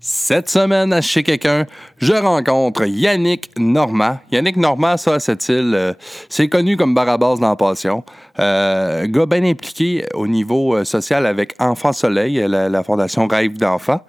Cette semaine, à chez quelqu'un, je rencontre Yannick Normand. Yannick Normand, ça, cette île, euh, c'est connu comme Barabas dans Passion. Euh, gars bien impliqué au niveau euh, social avec Enfants Soleil, la, la fondation Rêve d'enfants.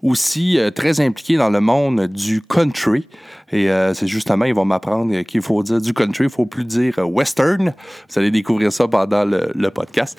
Aussi euh, très impliqué dans le monde du country. Et euh, c'est justement, ils vont m'apprendre qu'il faut dire du country, il faut plus dire euh, western. Vous allez découvrir ça pendant le podcast.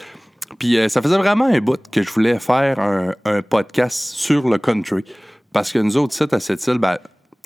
Puis euh, ça faisait vraiment un bout que je voulais faire un, podcast sur le country. Parce que nous autres, sites à cette île, ben,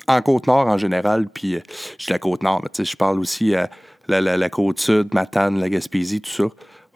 en Côte-Nord en général, puis euh, je dis la Côte-Nord, mais je parle aussi à la, la, la Côte-Sud, Matane, la Gaspésie, tout ça.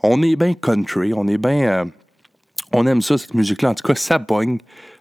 On est bien country, on est bien... euh, on aime ça, cette musique-là. En tout cas, ça pogne.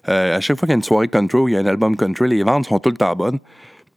Euh, à chaque fois qu'il y a une soirée country ou il y a un album country, les ventes sont tout le temps bonnes.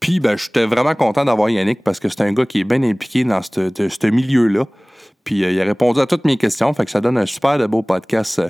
Puis, ben, j'étais vraiment content d'avoir Yannick parce que c'est un gars qui est bien impliqué dans ce milieu-là. Puis, euh, il a répondu à toutes mes questions. Fait que ça donne un super de beau podcast euh,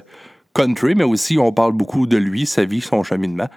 country, mais aussi on parle beaucoup de lui, sa vie, son cheminement.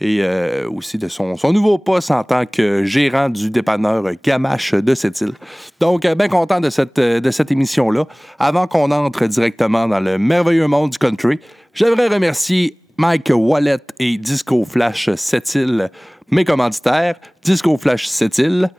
Et euh, aussi de son, nouveau poste en tant que gérant du dépanneur Gamache de cette île. Donc, bien content de cette, de cette émission-là. Avant qu'on entre directement dans le merveilleux monde du country, j'aimerais remercier Mike Wallet et Disco Flash cette île, mes commanditaires. Disco Flash cette île,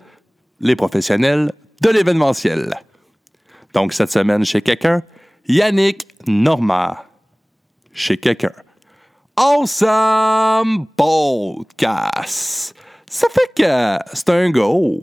les professionnels de l'événementiel. Donc, cette semaine, chez quelqu'un, Yannick Normand. Chez quelqu'un. Awesome Podcast. Ça fait que c'est un go.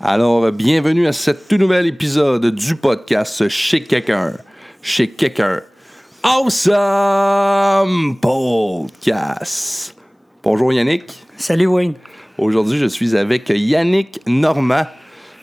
Alors, bienvenue à cet tout nouvel épisode du podcast Chez quelqu'un. Chez quelqu'un. Awesome Podcast. Bonjour Yannick. Salut Wayne. Aujourd'hui, je suis avec Yannick Normand.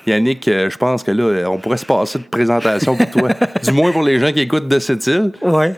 Yannick, euh, je pense que là, on pourrait se passer de présentation pour toi. du moins pour les gens qui écoutent de cette île. Ouais.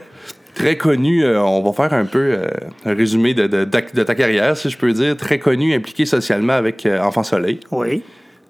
Très connu, euh, on va faire un peu euh, un résumé de, de- de ta carrière, si je peux dire. Très connu, impliqué socialement avec Enfant Soleil. Oui.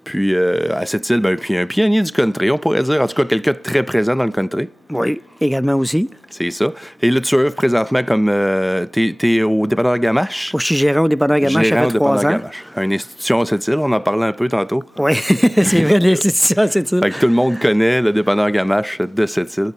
Puis euh, à cette île, ben, puis un pionnier du country, on pourrait dire. En tout cas, quelqu'un de très présent dans le country. Oui. Également aussi. C'est ça. Et là, tu œuvres présentement comme. Euh, t'es, t'es au dépanneur Gamache? Je suis gérant au dépanneur Gamache, ça fait trois ans. Gamache. Une institution à cette île, on en parlait un peu tantôt. Oui, c'est vrai, l'institution, c'est ça. Fait que tout le monde connaît le dépanneur Gamache de cette île.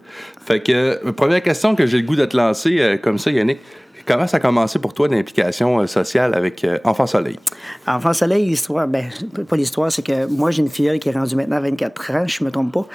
Fait que, euh, première question que j'ai le goût de te lancer, euh, comme ça, Yannick. Comment ça a commencé pour toi l'implication euh, sociale avec euh, Enfant Soleil? Enfant Soleil, l'histoire, ben, pas l'histoire, c'est que moi, j'ai une filleule qui est rendue maintenant à 24 ans, je me trompe pas.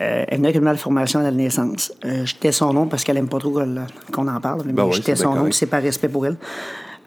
Euh, elle venait avec une malformation à la naissance. Euh, j'étais son nom parce qu'elle aime pas trop qu'on en parle, mais Ben oui, j'étais son nom, c'est par respect pour elle.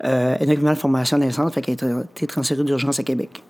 Euh, elle a une malformation à la naissance, fait qu'elle a été transférée d'urgence à Québec.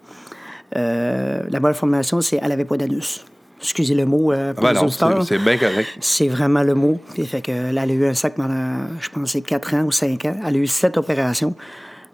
La malformation, c'est elle avait pas d'anus. Excusez le mot euh, Ah pour ben les non, auditeurs. c'est, c'est bien correct. C'est vraiment le mot. Puis, fait que, là, elle a eu un sac pendant, je pense, c'est 4 ans ou 5 ans. Elle a eu 7 opérations.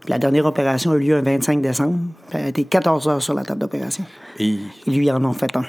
Puis la dernière opération a eu lieu le 25 décembre. Puis Elle a été 14 heures sur la table d'opération. Et... Et lui, ils en ont fait un.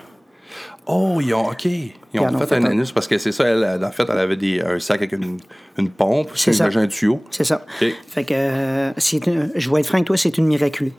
Oh, ils ont, OK. Ils ont fait, fait un anus parce que c'est ça, elle, en fait, elle avait des, un sac avec une, une pompe, C'est ça. un tuyau. C'est ça. OK. Fait que, euh, c'est une- je vais être franc avec toi, c'est une miraculée.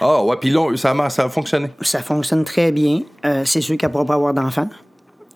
Ah, ouais, puis là, ça a, ça a fonctionné. Ça fonctionne très bien. Euh, c'est sûr qu'elle ne pourra pas avoir d'enfant.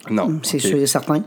Non. C'est OK. sûr et certain.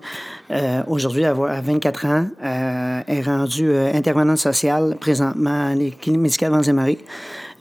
Euh, Aujourd'hui, à 24 ans, euh, elle est rendue euh, intervenante sociale présentement à l'équipe médicale Van Marie.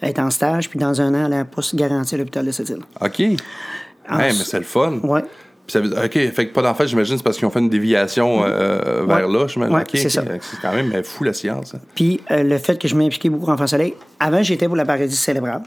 Elle est en stage, puis dans un an, elle a un poste garanti à l'hôpital de cette île. OK. Hey, mais c'est le fun. Ouais. Puis ça veut dire- OK, fait que pas d'enfant, j'imagine, c'est parce qu'ils ont fait une déviation euh, vers Ouais. là, j'imagine. Ouais, OK, c'est ça. C'est quand même fou, la science. hein. Puis euh, le fait que je m'impliquais beaucoup en Enfant Soleil, avant, j'étais pour la paradis cérébrale.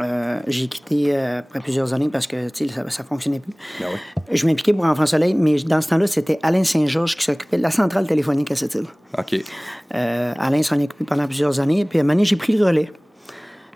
Euh, j'ai quitté euh, après plusieurs années parce que ça ne fonctionnait plus. Ben. Je m'impliquais pour Enfant Soleil, mais dans ce temps-là, c'était Alain Saint-Georges qui s'occupait de la centrale téléphonique à cette île. OK. Alain s'en est occupé pendant plusieurs années. Puis à un moment donné, j'ai pris le relais.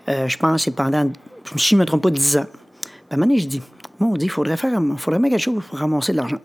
Je pense que c'est pendant, si je ne me trompe pas, 10 ans. Puis à un moment donné, je dis, mon Dieu, il faudrait faire faudrait mettre quelque chose pour ramasser de l'argent.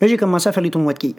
Là, j'ai commencé à faire les tournois de quilles.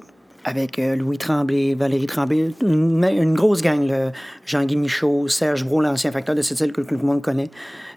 Avec euh, Louis Tremblay, Valérie Tremblay, une, une grosse gang. Jean-Guy Michaud, Serge Brault, l'ancien facteur de cette île que, tout le monde connaît,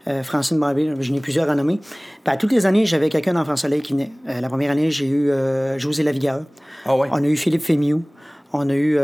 euh, Francine Barbier, je n'ai plusieurs à nommer. À toutes les années, j'avais quelqu'un d'Enfant Soleil qui venait. Euh, la première année, j'ai eu José Lavigueur. Ah ouais? On a eu Philippe Fémiou. On a eu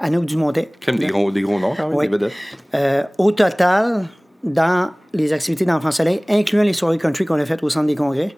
Anouk Dumontet. Comme des gros, des gros noms, quand même, des vedettes. Au total, dans les activités d'Enfants Soleil, incluant les soirées country qu'on a faites au centre des congrès,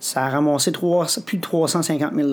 ça a ramassé plus de 350 000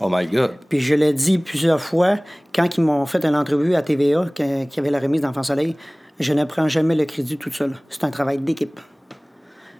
Oh my God. Puis je l'ai dit plusieurs fois, quand ils m'ont fait une entrevue à TVA, y avait la remise d'Enfants Soleil, Je ne prends jamais le crédit tout seul. C'est un travail d'équipe.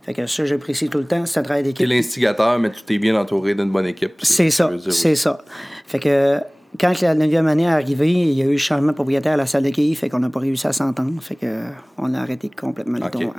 Fait que ça, j'apprécie tout le temps. C'est un travail Tu es d'équipe. l'instigateur, mais tu t'es bien entouré d'une bonne équipe. C'est ça, c'est ça. Fait que quand la neuvième année est arrivée, il y a eu le changement de propriétaire à la salle de quilles, fait qu'on n'a pas réussi à s'entendre. Fait que on a arrêté complètement les Ok. tournois.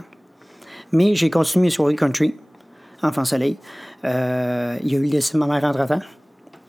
Mais j'ai continué mes soirées country, Enfant Soleil. Euh, il y a eu le décès de ma mère entre-temps.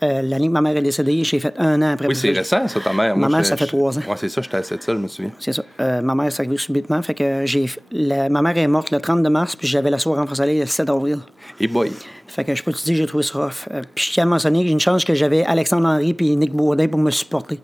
Euh, L'année que ma mère est décédée, j'ai fait un an après. Oui, c'est ça. récent, ça, ta mère. Ma mère, ça fait trois ans. Ouais, c'est ça, j'étais à salle, je me souviens. C'est ça. Euh, ma mère s'est arrivée subitement. Fait que j'ai la- ma mère est morte le 30 mars, puis j'avais la soirée Enfant Soleil le 7 avril. Et boy. Fait que je peux te dire, j'ai trouvé ça rough. Euh, puis je tiens à mentionner que j'ai une chance que j'avais Alexandre Henry et Nick Bourdin pour me supporter.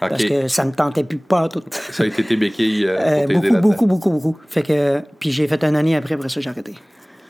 Parce que ça me tentait plus pas tout. Ça a été tes béquilles euh, pour t'aider beaucoup, beaucoup, beaucoup, beaucoup. Fait que, puis j'ai fait une année après, après ça, j'ai arrêté.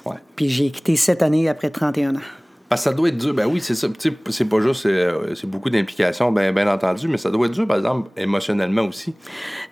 Ouais. Puis j'ai quitté cette année après 31 ans. Parce que ça doit être dur. Ben oui, c'est ça. C'est pas juste. euh, c'est beaucoup d'implications, bien ben entendu, mais ça doit être dur, par exemple, émotionnellement aussi.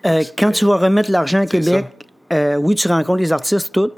Euh, quand tu vas remettre l'argent à Québec, euh, oui, tu rencontres les artistes, tout,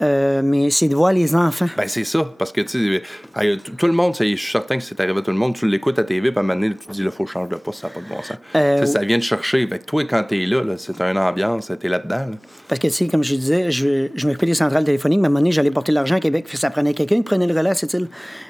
euh, mais c'est de voir les enfants. Ben c'est ça. Parce que, tu sais, hey, tout le monde, je suis certain que c'est arrivé à tout le monde. Tu l'écoutes à TV, puis à un moment donné, tu te dis, là, faut changer de poste, ça n'a pas de bon sens. Euh, ça vient te chercher. Fait que toi, quand t'es là, là c'est une ambiance, t'es là-dedans. là. Parce que, tu sais, comme je disais, je, je m'occupais des centrales téléphoniques, mais à un moment donné, j'allais porter l'argent à Québec. Fait Ça prenait quelqu'un qui prenait le relais île.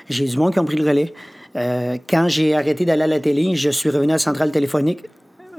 J'ai du monde qui ont pris le relais. Euh, quand j'ai arrêté d'aller à la télé, je suis revenu à la centrale téléphonique.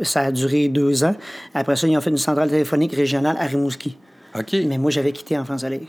Ça a duré deux ans. Après ça, ils ont fait une centrale téléphonique régionale à Rimouski. OK. Mais moi, j'avais quitté Enfant Soleil.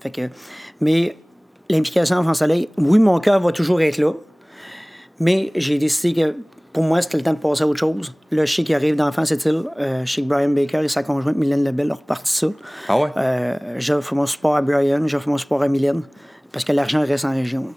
Fait que, mais l'implication Enfant Soleil, oui, mon cœur va toujours être là, mais j'ai décidé que pour moi, c'était le temps de passer à autre chose. Là, je sais qu'il arrive d'Enfant cette île. Euh, je sais que Brian Baker et sa conjointe Mylène Lebel ont reparti ça. Ah ouais? Euh, j'offre mon support à Brian, j'offre mon support à Mylène, parce que l'argent reste en région.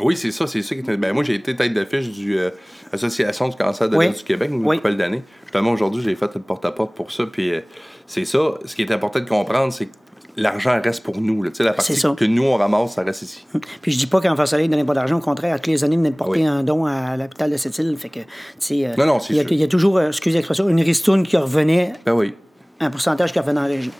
Oui, c'est ça, c'est ça qui était. Ben, moi, j'ai été tête d'affiche du euh, Association du cancer de Oui. du Québec, une Oui. couple d'années. Justement, aujourd'hui, j'ai fait le porte-à-porte pour ça. Puis euh, c'est ça, ce qui est important de comprendre, c'est que l'argent reste pour nous. Là. Tu sais, la partie que nous, on ramasse, ça reste ici. Puis je dis pas qu'Enfant Soleil ne donnait pas d'argent, au contraire, à toutes les années, ils venaient de porter Oui. un don à l'hôpital de cette île. Fait que, euh, Non, non, c'est il y, a- il y a toujours, euh, excusez l'expression, une ristourne qui revenait Ben oui. Un pourcentage qui revenait en région.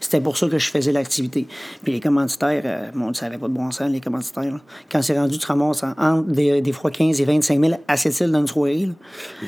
C'était pour ça que je faisais l'activité. Puis les commanditaires, euh, bon, ça n'avait pas de bon sens, les commanditaires. là. Quand c'est rendu, tu ramasses en- entre des, des fois 15 et 25 000 à cette île dans une soirée.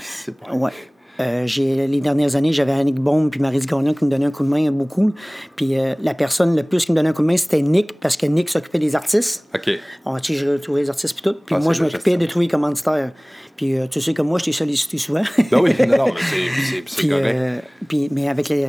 c'est pas- Ouais. Euh, j'ai, les dernières années, j'avais Annick Baum puis Marie Gagnon qui me donnaient un coup de main beaucoup. Puis euh, la personne le plus qui me donnait un coup de main, c'était Nick, parce que Nick s'occupait des artistes. OK. On tu sais, je retrouvais les artistes puis tout. Puis Ah, moi, je la m'occupais de trouver les commanditaires. Puis euh, tu sais, comme moi, je t'ai sollicité souvent. Ben oui, non, non, mais c'est- correct. puis- mais avec les.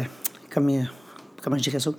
Comme, euh, comment je dirais ça?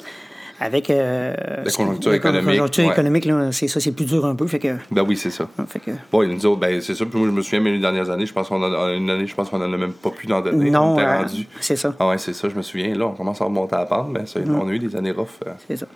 Avec. euh, La conjoncture la économique, conjoncture ouais. économique, là, c'est ça, c'est plus dur un peu. Fait que. Ben oui, c'est ça. fait que Bon, nous autres, ben c'est ça. Puis moi, je me souviens, mais les dernières années, je pense qu'on en a une année, je pense qu'on en a même pas pu en donner. non, on euh, rendu. c'est ça. Ah ouais, c'est ça, je me souviens. Là, on commence à remonter à la pente, mais ça, on a eu des années rough. euh. C'est ça.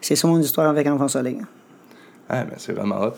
C'est ça mon histoire avec Enfant Soleil. Ah, ben c'est vraiment hot.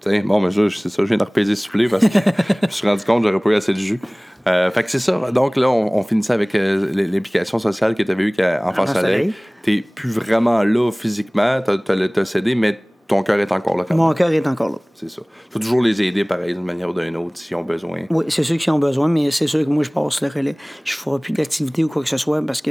Tiens, bon, mais je- c'est ça, je viens de repaiser soufflé parce que je me suis rendu compte que j'aurais pas eu assez de jus. Euh, fait que c'est ça. Donc là, on, on finissait avec euh, l'implication sociale que tu avais eue qu'à Enfant Soleil. Soleil. T'es plus vraiment là physiquement, le- t'as cédé, mais ton cœur est encore là quand Mon cœur est encore là. C'est ça. faut toujours les aider pareil, d'une manière ou d'une autre, s'ils ont besoin. Oui, c'est ceux qui ont besoin, mais c'est sûr que moi, je passe le relais. Je ne ferai plus d'activité ou quoi que ce soit parce que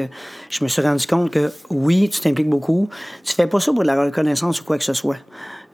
je me suis rendu compte que oui, tu t'impliques beaucoup. Tu fais pas ça pour de la reconnaissance ou quoi que ce soit.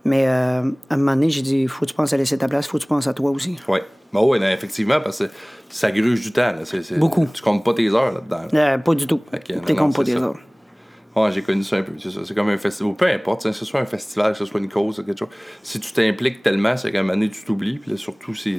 Mais euh, à un moment donné, j'ai dit, faut que tu penses à laisser ta place, faut que tu penses à toi aussi. Oui. Ben ouais, non, effectivement, parce que ça gruge du temps. là. Beaucoup. Tu comptes pas tes heures là-dedans. là. Euh, pas du tout. T'es non, comme pas ça. autres. Ouais, j'ai connu ça un peu, c'est ça. C'est comme un festival. Peu importe, que ce soit un festival, que ce soit une cause, quelque chose. Si tu t'impliques tellement, c'est qu'à un moment donné, tu t'oublies. Puis là, surtout si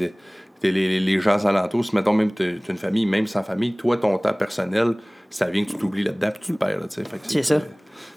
t'es les, les, les gens alentours, si mettons même t'as t'as une famille, même sans famille, toi, ton temps personnel, ça vient que tu t'oublies là-dedans puis tu te perds, là, tu C'est ça.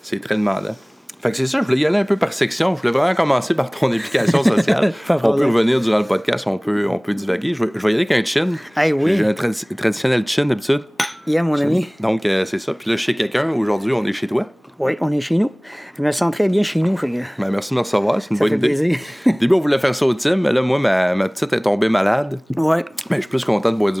C'est très demandant. Fait que c'est ça, je voulais y aller un peu par section. Je voulais vraiment commencer par ton implication sociale. On peut revenir durant le podcast, on peut, on peut divaguer. Je vais, je vais y aller avec un chin. Hey, oui. J'ai un tradi- traditionnel chin d'habitude. Yeah, mon ami. Donc, euh, c'est ça. Puis là, chez quelqu'un, aujourd'hui, on est chez toi. Oui, on est chez nous. Je me sens très bien chez nous. Fait que Ben, merci de me recevoir, c'est une ça bonne fait idée. plaisir. Au début, on voulait faire ça au team, mais là, moi, ma, ma petite est tombée malade. ouais, Mais je suis plus content de boire du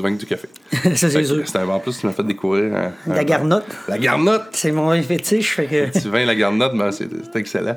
vin que du café. ça c'est sûr. C'est un en plus, tu m'as fait découvrir un- un- La garnotte, La garnotte! c'est mon fétiche. Fait que... Petit vin, la garnotte, ben, c'est excellent.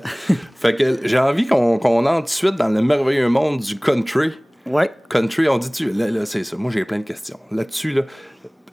fait que j'ai envie qu'on qu'on entre tout de suite dans le merveilleux monde du country. Ouais. Country, on dit-tu? Là, là, c'est ça. Moi, j'ai plein de questions. Là-dessus, là,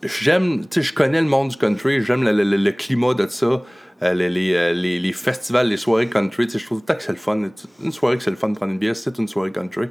j'aime, tu sais, je connais le monde du country, j'aime le, le- le climat de ça, les, les, euh, les- les festivals, les soirées country. Je trouve tout que c'est le fun. Une soirée que c'est le fun de prendre une bière, c'est une soirée country.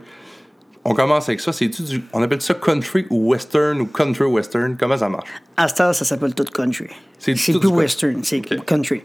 on commence avec ça. C'est-tu du. On appelle ça country ou western ou country western? Comment ça marche? À ce ça s'appelle tout country. C'est plus du- western, c'est Ok. country.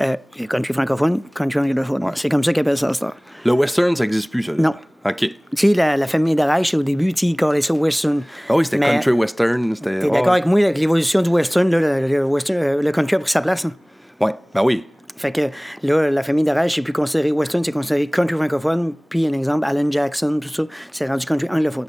Euh, country francophone, country anglophone. C'est comme ça qu'ils appellent ça temps. Le western, ça n'existe plus, ça. Non. OK. Tu sais, la, la famille d'Arèche, au début, ils callaient ça western. Ah oui, c'était country western. T'es ouais. d'accord avec moi avec l'évolution du western, là, le, le western, euh, le country a pris sa place. hein? Ouais, ben oui. Fait que là, la famille d'Arèche, c'est plus considéré western, c'est considéré country francophone. Puis, un exemple, Alan Jackson, tout ça, c'est rendu country anglophone.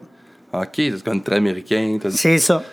OK, c'est country américain. C'est ça.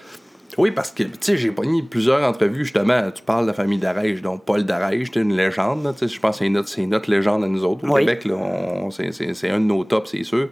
Oui, parce que, tu sais, j'ai pogné plusieurs entrevues, justement. Tu parles de la famille d'Arèche, donc Paul d'Arèche, c'est une légende. là, tu sais, Je pense que c'est notre, notre légende à nous autres. Au Oui. Québec, c'est un de nos tops, c'est sûr.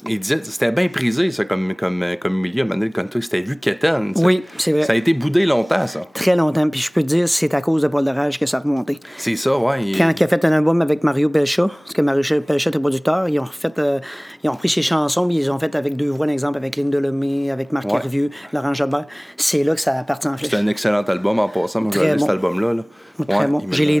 Il disait, c'était bien prisé, ça, comme, comme, comme milieu. Maintenant, le country, c'était vu sais. Oui, c'est vrai. Ça a été boudé longtemps, ça. Très longtemps. Puis, je peux te dire, c'est à cause de Paul Darage que ça a remonté. C'est ça, il- Quand il a fait un album avec Mario Pelcha, parce que Mario Pelcha était producteur, ils ont refait, euh, ils ont repris ses chansons, puis ils ont fait avec deux voix, un exemple avec Linda Lemay, avec Marc Ouais. Hervieux, Laurent Jalbert. C'est là que ça a parti en flèche. C'est un excellent album en passant. Moi, j'ai bon. cet album-là. Là. Très Ouais, bon. J'ai les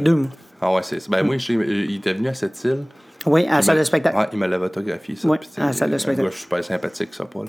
deux, moi. Ah ouais, c'est. Ben, moi, je sais, il était venu à cette île. Oui, à la Il salle m'a- de spectacle. Ouais, il me l'avait autographié, ça. Tu à la salle de un spectacle. Mm. gars super sympathique, ça, Paul.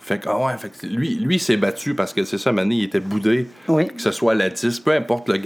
Fait que, ah ouais, fait que lui, lui il s'est battu parce que c'est ça, maintenant, il était boudé. Oui. Que ce soit la 10, peu importe le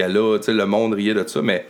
sais, le monde riait de ça, mais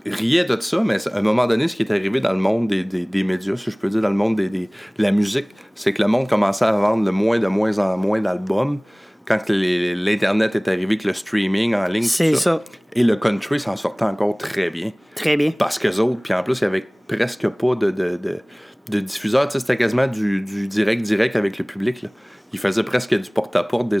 riait de ça, mais à un moment donné, ce qui est arrivé dans le monde des, des, des médias, si je peux dire, dans le monde des, des- de la musique, c'est que le monde commençait à vendre de moins de moins en moins d'albums quand l'Internet est arrivé, que le streaming en ligne, C'est ça. Et le country s'en sortait encore très bien. Très bien. Parce que autres, puis en plus, il y avait presque pas de, de, de, sais, c'était quasiment du, du direct-direct avec le public. Là. Ils faisaient presque du porte-à-porte des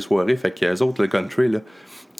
soirées. Fait que les autres, le country, là,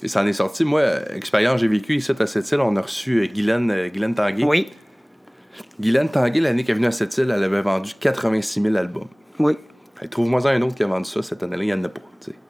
et ça en est sorti. Moi, expérience, j'ai vécu ici à cette île, on a reçu euh, Guylaine, euh, Guylaine Tanguay. Oui. Guylaine Tanguay, l'année qu'elle est venue à cette île, elle avait vendu 86 000 albums. Oui. Trouve-moi un autre qui a vendu ça cette année-là, il n'y en a pas.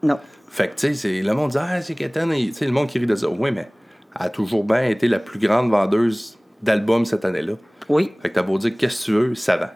Non. Fait que, tu sais, le monde dit, ah, c'est Kéten. Et, Tu sais, le monde qui rit de ça. Oui, mais a toujours bien été la plus grande vendeuse d'albums cette année-là. Oui. Fait que t'as beau dire, qu'est-ce que tu veux, ça va.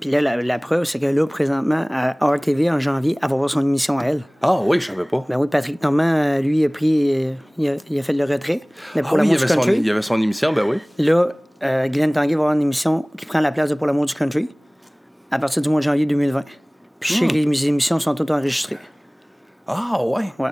Puis là, la, la preuve, c'est que là, présentement, à RTV, en janvier, elle va avoir son émission à elle. Ah oui, je savais pas. Ben oui, Patrick Normand, euh, lui, il a pris. euh, il, a, il a fait le retrait de Ah Pour oui, il l'amour y, du avait son, il y avait son émission, ben oui. Là, euh, Guylaine Tanguay va avoir une émission qui prend la place de Pour l'amour du country à partir du mois de janvier 2020. Puis je sais que les émissions sont toutes enregistrées. Ah ouais. Ouais.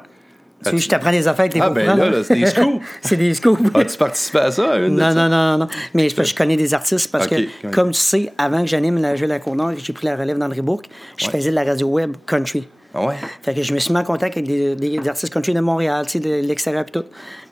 Tu veux, je t'apprends des affaires que t'es Ah, ben là, là, c'est des scoops. c'est des scoops. As-tu participé à ça? une de Non, non, non, non. Mais je connais des artistes parce que, comme tu sais, avant que j'anime la Jeu de la Cour-Nord et que j'ai pris la relève d'André Bourque, je Ouais. faisais de la radio web country. Ah ouais? Fait que je me suis mis en contact avec des, des- des artistes country de Montréal, tu sais, de l'extérieur et tout.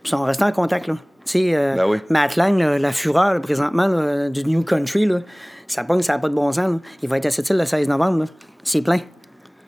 Puis on restait en contact, là. Tu sais, euh, Ben oui. Matt Lang, là, la fureur, là, présentement, là, du New Country, là, ça pogne, ça n'a pas de bon sens. Il va être à cette île le 16 novembre. C'est plein.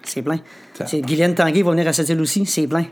C'est plein. Guylaine Tanguay va venir à cette île aussi, c'est plein.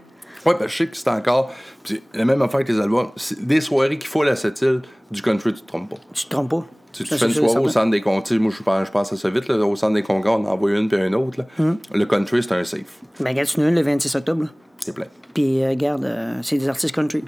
Ouais, ben je sais que c'est encore. puis la même affaire que les albums. Des soirées qu'il faut à cette île, du country, tu te trompes pas. Tu te trompes pas. Tu, tu fais une soirée au centre des congrès. Moi, je pense, je pense à ça vite. Là, au centre des congrès, on en envoie une puis une autre. là. Hum. Le country, c'est un safe. Ben, regarde, tu une le 26 octobre. C'est plein. Puis, euh, regarde, euh, c'est des artistes country.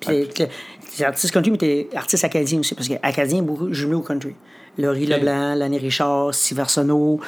Puis, les- des artistes country, mais des artistes acadiens aussi, parce que acadiens, beaucoup jumelés au country. Laurie Leblanc, Lanny Richard, Arsenault,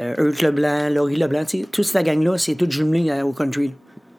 euh, Earth Leblanc, Laurie Leblanc, toute cette gang-là, c'est tout jumelé euh, au country.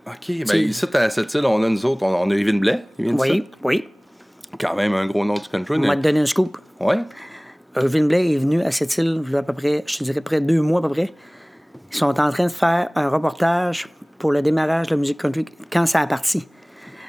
OK. Ben, ici, à cette île, on a nous autres. On, on a Yvonne Blais. Oui, oui. Quand même un gros nom du country. On te donner un scoop. Ouais. Irvin Blais est venu à cette île, il y a à peu près, je te dirais, près de deux mois à peu près. Ils sont en train de faire un reportage pour le démarrage de la musique country quand ça a parti.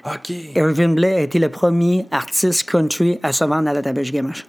OK. Irvin Blais a été le premier artiste country à se vendre à la Tabèche Gamache.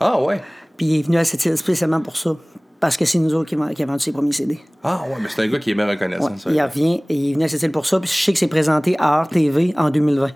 Ah ouais. Puis il est venu à cette île spécialement pour ça. Parce que c'est nous autres qui avons qui avons vendu ses premiers CD. Ah ouais, mais c'est un gars qui est bien reconnaissant. Ouais, ça. il revient et il est venu à pour ça. Puis je sais que c'est présenté à RTV en 2020.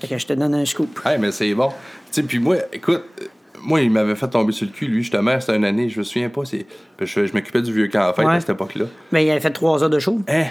Fait que je te donne un scoop. Hey, mais c'est bon. Tu sais, puis moi, écoute, euh, moi, il m'avait fait tomber sur le cul, lui, justement, c'était une année, je me souviens pas, c'est. Je, je m'occupais du vieux camp en fait Ouais. à cette époque-là. Mais il avait fait trois heures de show. Hein?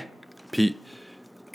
Puis,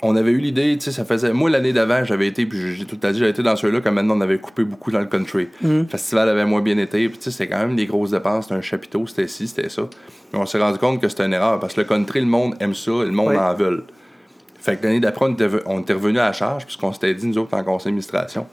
on avait eu l'idée, tu sais, ça faisait. Moi, l'année d'avant, j'avais été, puis j'ai tout temps dit, j'avais été dans ceux-là, comme maintenant, on avait coupé beaucoup dans le country. Mm. Le festival avait moins bien été, puis tu sais, c'était quand même des grosses dépenses, c'était un chapiteau, c'était ci, c'était ça. Mais on s'est rendu compte que c'était une erreur, parce que le country, le monde aime ça, et le monde en veut. Fait que l'année d'après, on était, on était revenu à la charge, puisqu'on s'était dit, nous autres, en conseil d'administration,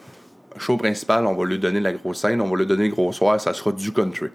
show principal, on va lui donner la grosse scène, on va lui donner le gros soir, ça sera du country.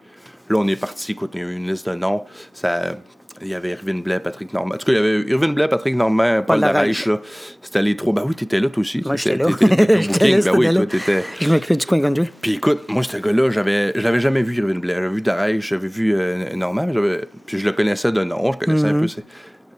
Là, on est parti, écoute, il y a eu une liste de noms. Ça, Il y avait Irvin Blais, Patrick Normand. En tout cas, il y avait Irvin Blais, Patrick Normand, Paul Darèche. là. C'était les trois. Ben oui, t'étais là, toi aussi. Moi, j'étais là. t'étais- booking. Ben oui, c'était toi, là. t'étais. Je m'occupais du coin country. Puis écoute, moi, ce gars-là, j'avais, je l'avais jamais vu, Irvin Blais. J'avais vu Darèche, j'avais vu euh, Normand, j'avais, puis je le connaissais de nom, je connaissais Mm-hmm. un peu. c'est-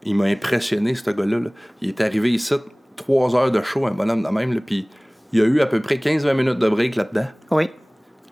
Il m'a impressionné, ce gars-là. là. Il est arrivé ici, trois heures de show, un bonhomme de même, là, puis il y a eu à peu près 15-20 minutes de break là-dedans. Oui.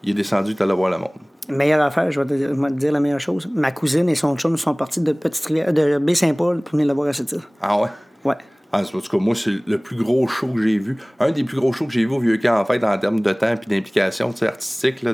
Il est descendu, tu allé voir le monde. Meilleure affaire, je vais te dire, je vais te dire la meilleure chose. Ma cousine et son chum sont partis de Petite Rivière, de Baie-Saint-Paul pour venir le voir à cette île. Ah ouais? Ouais. Ah, en tout cas, moi, c'est le plus gros show que j'ai vu. Un des plus gros shows que j'ai vu au Vieux Camp, en fait, en termes de temps et d'implication artistique.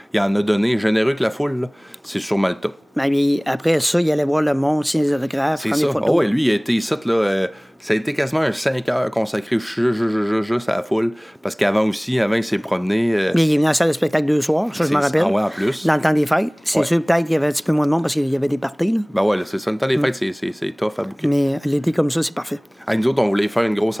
Il en a donné, généreux que la foule. là. C'est sûrement le top. Mais après ça, il allait voir le monde, signer des autographes, prendre ça. des photos. Oh, et lui, il a été ici, là. euh, ça a été quasiment un 5 heures consacré juste, juste, juste, juste à la foule. Parce qu'avant aussi, avant, il s'est promené. euh, Mais il est venu à la salle de spectacle deux soirs, ça je me rappelle. ah ouais, en plus. Dans le temps des fêtes. C'est Ouais. sûr, peut-être qu'il y avait un petit peu moins de monde parce qu'il y avait des parties, là. Ben ouais, là, c'est ça. Le temps Mm. des fêtes, c'est- tough à bouquer. Mais l'été comme ça, c'est parfait. Ah, nous autres, on voulait faire une grosse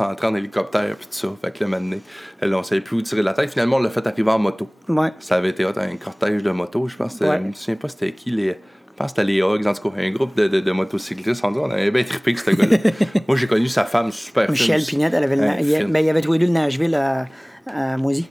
entrée en hélicoptère puis tout ça. Fait que là, maintenant, là, on savait plus où tirer la tête. Finalement, on l'a fait arriver en moto. Ouais. Ça avait été hot, un cortège de motos. Je pense Ouais. je me souviens pas c'était qui les. Je pense que c'était les Hogs, en tout cas, un groupe de, de, de motocyclistes. On, dit, on avait bien trippé que ce gars-là. Moi, j'ai connu sa femme super Michel fine. Pinette, elle avait le na- il, ben, il avait trouvé le Nashville à, à Moisy.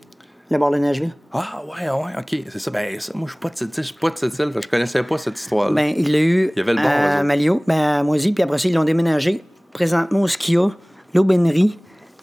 Le bord de Nashville. Ah, ouais, ouais, ok. C'est ça. Ben, ça, moi, je suis pas de cette île. Je suis pas de cette île. Je connaissais pas cette histoire-là. Ben, il l'a eu Il y avait le à. Malio, ben, à Moisy, puis après ça, ils l'ont déménagé présentement au Skia, l'aubainerie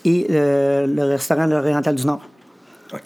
et euh, le restaurant L'Oriental du Nord.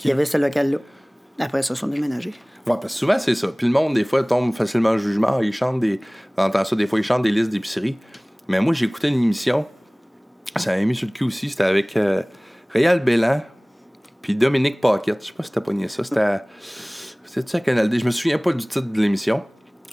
Il y avait ce local-là. Après ça, ils sont déménagés. Ouais, parce que souvent, c'est ça. Puis le monde, des fois, tombe facilement en jugement. Ils chantent des. On entend ça, des fois, ils chantent des listes d'épicerie. Mais moi, j'ai écouté une émission. Ça m'a mis sur le cul aussi. C'était avec euh, Réal Bélan, puis Dominique Paquette. Je sais pas si t'as pogné ça. C'était. C'était-tu à Canal D? Je me souviens pas du titre de l'émission.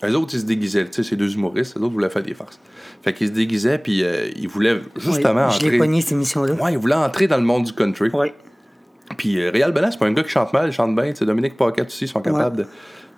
Eux autres, ils se déguisaient. Tu sais, c'est deux humoristes. Eux autres voulaient faire des farces. Fait qu'ils se déguisaient, puis euh, ils voulaient justement Ouais, je l'ai entrer. pogné, cette émission-là. Ouais, ils voulaient entrer dans le monde du country. Oui. Puis euh, Réal c'est pas un gars qui chante mal, il chante bien. tu sais, Dominique Paquette aussi, ils sont capables de.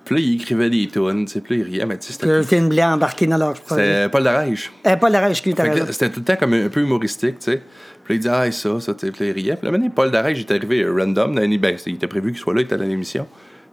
Puis là, il écrivait des tunes, puis là, il riait, mais tu sais, c'était. une Blais embarqué dans leur projet. C'était Paul Darèche. Euh, la que là, raison. C'était tout le temps comme un, un peu humoristique, tu sais. Puis là, il disait, ah, ça, ça, tu sais, puis il riait. Puis là, maintenant, Paul Darèche, il est arrivé euh, random, dans ben, il était prévu qu'il soit là, il était à l'émission.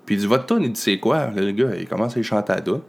Puis il dit, votre tune, il dit, c'est quoi? Là, le gars, il commence à y chanter à la.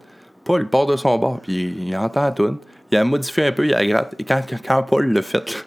Paul, il part de son bar, puis il, il entend la tune. Il a modifié un peu, il a gratte. Et quand, quand, Paul l'a fait,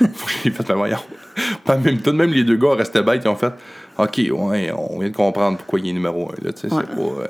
a fait, mais voyons. Pas même, tout de même, les deux gars restaient bêtes, ils ont fait, OK, ouais, on vient de comprendre pourquoi il est numéro un, là, tu sais, Ouais. pas. euh,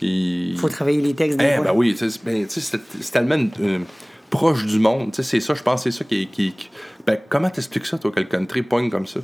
il- faut travailler les textes eh, ben oui, ben, c'est tellement euh, proche du monde. tu sais, C'est ça, je pense, c'est ça qui est. qui- qui- Ben, comment t'expliques ça, toi, que le country pogne comme ça?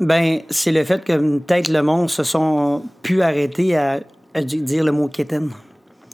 Ben, c'est le fait que peut-être le monde se sont pu arrêter à, à di- dire le mot kitten.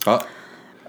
Ah,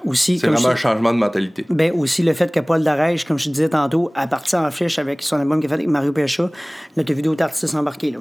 Aussi, c'est vraiment je- un changement de mentalité. Ben aussi le fait que Paul Darèche, comme je te disais tantôt, a parti en flèche avec son album qu'il a fait avec Mario Pécha. Là, t'as vu d'autres artistes embarqués, là.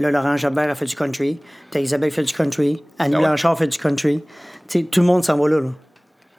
Là, Laurent Jabert a fait du country. T'as Isabelle fait du country. Annie Ah ouais. Blanchard fait du country. Tu sais, tout le monde s'en va là, là.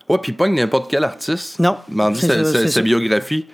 Ouais, puis pogne n'importe quel artiste. Non, M'en dit sa, biographie,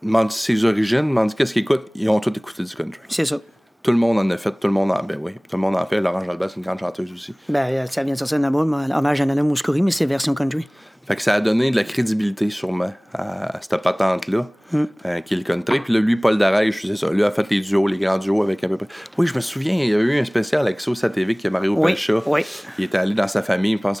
m'en dit ses origines, m'en dit qu'est-ce qu'ils écoutent. Ils ont tous écouté du country. C'est ça. Tout le monde en a fait, tout le monde en. Ben oui, tout le monde en fait. Laurent Jalbert, c'est une grande chanteuse aussi. Ben, ça vient de sortir un album, hommage à Nana Mouskouri, mais c'est version country. Fait que ça a donné de la crédibilité sûrement à, à cette patente-là, Hmm. euh, qui est le country. Puis là, lui, Paul Darèche, c'est ça. Lui a fait les duos, les grands duos avec à peu près. Oui, je me souviens, il y a eu un spécial avec Sauce TV qui a Mario Oui, Pelcha. oui. Il était allé dans sa famille, je pense,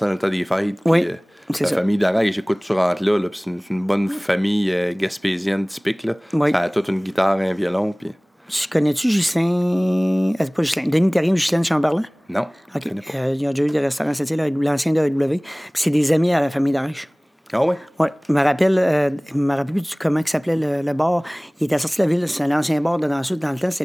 dans le temps des fêtes. Oui, puis, euh, c'est la ça. famille Darèche, j'écoute, tu rentres là, c'est une, bonne famille euh, gaspésienne typique. Là. Oui. Ça a toute une guitare, un violon, puis. Tu connais-tu Justin. Ah, c'est pas Justin. Denis Terrien ou Justin Chamberlain? Non, OK. Euh, il y a déjà eu des restaurants, c'était l'ancien de AEW. Puis c'est des amis à la famille Darèche. Ah ouais? Oui, je me rappelle, euh, je me rappelle plus comment il s'appelait le, le bar. Il était sorti de la ville, c'est l'ancien bar de dans le sud, dans le temps, c'était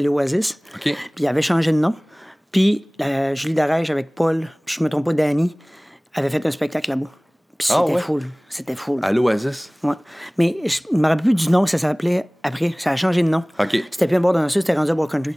l'Oasis. OK. Puis il avait changé de nom. Puis euh, Julie Darèche avec Paul, puis je me trompe pas, Danny, avait fait un spectacle là-bas. Ah c'était ouais? full. C'était full. À l'Oasis? Ouais. Mais je me rappelle plus du nom, ça s'appelait après. Ça a changé de nom. OK. C'était plus un bar dans le sud, c'était rendu à Bar Country.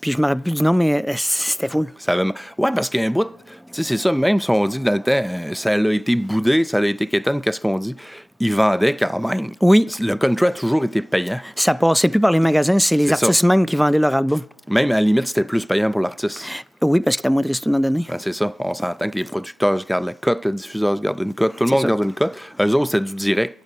Puis je me rappelle plus du nom, mais euh, c'était full. Ça avait... Ouais, parce qu'un bout, tu sais, c'est ça, même si on dit que dans le temps, euh, ça a été boudé, ça a été quétaine, qu'est-ce qu'on dit? Ils vendaient quand même. Oui. Le country a toujours été payant. Ça passait plus par les magasins, c'est les artistes même qui vendaient leur album. Même à la limite, c'était plus payant pour l'artiste. Oui, parce que t'as moins de ristournes à donner. Ben, c'est ça. On s'entend que les producteurs se gardent la cote, le diffuseur se garde une cote, tout le monde ça. garde une cote. Eux autres, c'était du direct.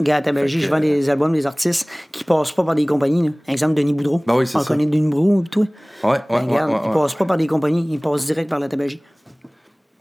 Gars, à Tabagie, Fait je vends des albums des artistes qui passent pas par des compagnies. Là. Exemple, Denis Boudreau. Ben oui, c'est On ça. connaît Denis Boudreau, toi. Ouais, ouais, Ben, ouais, regarde, ouais, ils passent pas par des compagnies, ils passent direct par la Tabagie.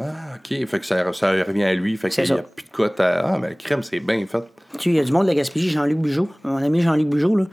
Ah, OK. Fait que ça, ça revient à lui. Fait qu'il n'y a plus de cote à. Ah, mais le crème, c'est bien fait. Tu sais, il y a du monde de la Gaspésie, Jean-Luc Bugeaud, mon ami Jean-Luc Bugeaud, là.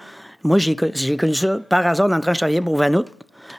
Moi, j'ai co- j'ai connu ça par hasard dans le que je travaillais pour Vanout,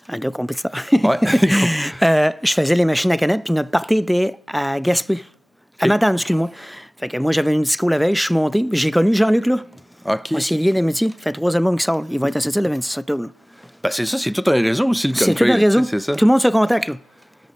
un de compétiteur. Ouais. Euh, je faisais les machines à canettes, puis notre party était à Gaspé. À Matane, excuse-moi. Fait que moi, j'avais une disco la veille, je suis monté, j'ai connu Jean-Luc, là. OK. Moi, c'est lié d'amitié. Il fait trois albums qui sortent. Il va être à cette île le 26 octobre. là. Ben, c'est ça, c'est tout un réseau aussi, le C'est tout country. un réseau. Tout le monde se contacte, là.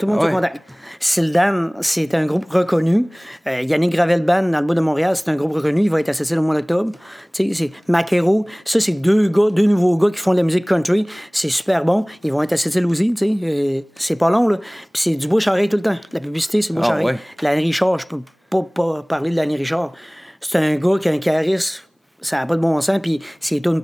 Tout le monde Ah contacte. Sildan, c'est un groupe reconnu. Euh, Yannick Gravel Band, dans le bois de Montréal, c'est un groupe reconnu. Il va être île au mois d'octobre. C'est Maquero. Ça, c'est deux gars, deux nouveaux gars qui font de la musique country. C'est super bon. Ils vont être île aussi. Euh, c'est pas long, là. Puis c'est du bouche oreille tout le temps. La publicité, c'est bouche Ah oreille. ouais. L'Anne Richard, je peux pas, pas parler de l'Anne Richard. C'est un gars qui a un charisme ça n'a pas de bon sens. Puis c'est Tune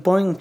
Point.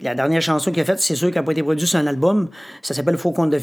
La dernière chanson qu'il a faite, c'est sûr qu'elle n'a pas été produite sur un album. Ça s'appelle Faux conte de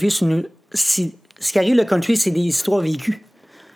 si- Ce qui arrive, le country, c'est des histoires vécues.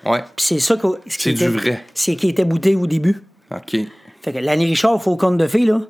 Ouais. Puis c'est ça que. ce qui C'est du vrai. C'est qui était bouté au début. OK. Fait que l'année Richard, Faux conte de fille, là.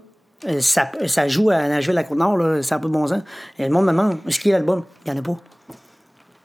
euh, Ça, ça joue à Nashville, la Côte-Nord, là, ça n'a pas de bon sens. Et le monde me demande, est-ce qu'il y a l'album? Il n'y en a pas.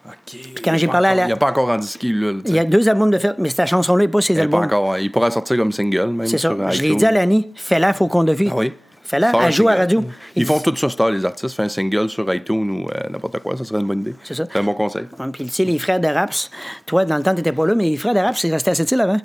OK. quand j'ai parlé à la- Il n'y a pas encore en disque, là. Il y a deux albums de fait, mais cette chanson-là n'est pas ses Il y a pas albums. encore. Il pourra sortir comme single, même. C'est ça. Je l'ai dit à l'année, fais-la, Faux conte de fille. Ah oui? Fais-la, elle joue à radio. Ils font tout ça, Star, les artistes. Fais un single sur iTunes ou euh, n'importe quoi, ça serait une bonne idée. C'est ça. C'est un bon conseil. Ouais, Puis, tu sais, les frères de Raps, toi, dans le temps, tu n'étais pas là, mais les frères de Raps, c'est resté à cette île avant.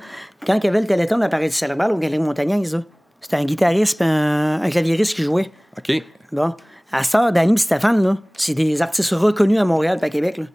Quand il y avait le téléthon de l'appareil cérébral aux Galeries Montagnaise, c'était un guitariste un, un claviériste qui jouait. OK. Bon. À ça, Danny et Stéphane, là, c'est des artistes reconnus à Montréal et à Québec. Là.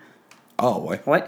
Ah, ouais. Ouais.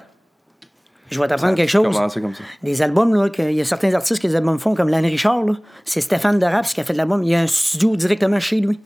Je vais t'apprendre quelque chose. comme ça. Des albums, là, il y a certains artistes que les albums font, comme Lanny Richard. C'est Stéphane de Raps qui a fait l'album. Il y a un studio directement chez lui.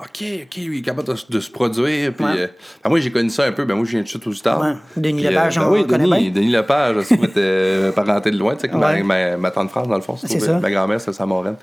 OK, OK, lui, il est capable de, de se produire. Puis, Ouais. euh, ben, moi, j'ai connu ça un peu. Ben, moi, je viens de chute aux stars. Ouais. Denis Puis, Lepage, ben on oui, le connaît Denis, bien. Denis Lepage, était euh, parenté de loin. Tu sais, Ouais. ma, ma, ma tante France, dans le fond, C'est ça. Ma grand-mère, c'était sa moraine.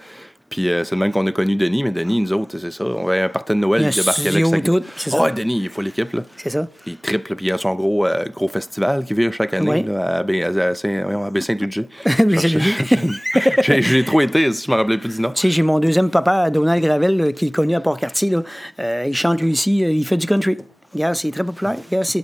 Puis, euh, c'est le même qu'on a connu Denis. Mais Denis, nous autres, c'est ça. On avait un partenaire de Noël, Il y débarquait avec sa... tout, c'est ça. Ouais, Denis, il faut l'équipe, là. C'est ça. Il triple, puis il a son gros, euh, gros festival qui vire chaque année Oui. là, à, Bé- à, Saint- à lui. J'ai j'ai trop été, si je me rappelais plus du nom. Tu sais, j'ai mon deuxième papa, Donald Gravel, là, qui est connu à Port-Cartier. là. Euh, il chante lui ici, euh, il fait du country. Regarde, c'est très populaire. Regarde, c'est...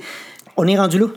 On est rendu là.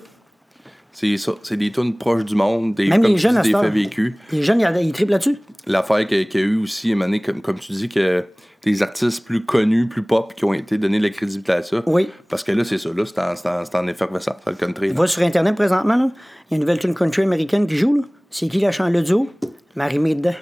C'est ça, c'est des tunes proches du monde, des, Même comme les tu jeunes dis, des faits vécus. Les jeunes, ils, triplent là-dessus. L'affaire qu'il y y a eu aussi, Emané, comme, comme tu dis, que des artistes plus connus, plus pop, qui ont été donnés de la crédibilité à ça. Oui. Parce que là, c'est ça, là, c'est en, en, c'est en effervescence, le country. là. Va sur Internet présentement, là. Il y a une nouvelle tune country américaine qui joue. Là. C'est qui la chante le duo? Marie-Mé dedans.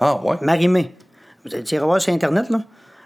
Ah, ouais. Marie-Mé. Vous allez tirer voir sur Internet, là.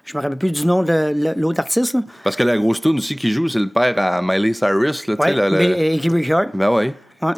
Je me rappelle plus du nom de l'autre artiste, là. Parce que la grosse tune aussi qui joue, c'est le père à Miley Cyrus, là, Ouais, le- et Keith Richard. Ben ouais. Ouais.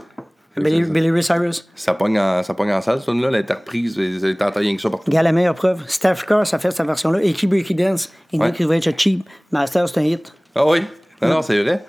Billy, Ray Cyrus. Ça pogne en, ça pogne en salle, cette tune-là, l'interprise, t'entends rien que ça partout. La meilleure preuve. Steph Curry, ça fait cette version-là. Et Breaky Dance. Il dit qu'il va être cheap. Master, c'est un hit. Ah oui? Non, non, c'est vrai.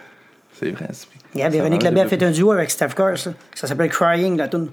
C'est vrai. ça Véronique Labelle a fait un duo avec Steph Curry, ça. Ça s'appelle Crying, la tune.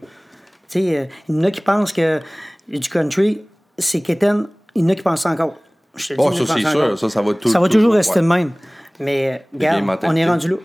Tu sais, euh, il y en a qui pensent que du country, c'est Keten. Il y en a qui pensent ça encore. Je te Oh, ça, c'est sûr. Ça, ça va tout- Ça va toujours toujours, rester ouais. de même. Mais, regarde, on est rendu là.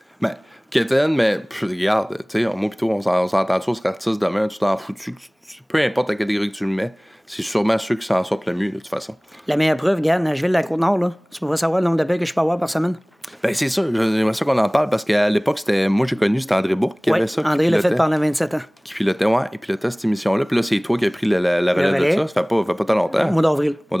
Ben, Keten, mais pff, regarde, tu sais, moi plutôt, on s'en- on s'entend sur ce artiste demain, tu t'en foutu. tu- Peu importe la catégorie que tu le mets, c'est sûrement ceux qui s'en sortent le mieux, de toute façon. La meilleure preuve, regarde, Nashville, la Côte-Nord, là. Tu peux pas savoir le nombre d'appels que je peux avoir par semaine. Ben, c'est ça, j'aimerais ça qu'on en parle parce qu'à l'époque, c'était. Moi, j'ai connu, c'était André Bourque qui avait ça. André l'a fait pendant 27 ans. Qui pilotait, ouais, il pilotait cette émission-là. Puis là, c'est toi qui as pris la, la, la relève de ça. Ça fait pas, fait pas tant longtemps. Au mois d'avril. Mois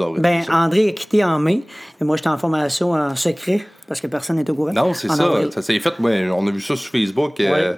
d'avril, Ben. André a quitté en mai. Et moi, j'étais en formation en secret parce que personne n'est au courant. Non, c'est ça. avril. Ça s'est fait. ouais, on a vu ça sur Facebook. euh,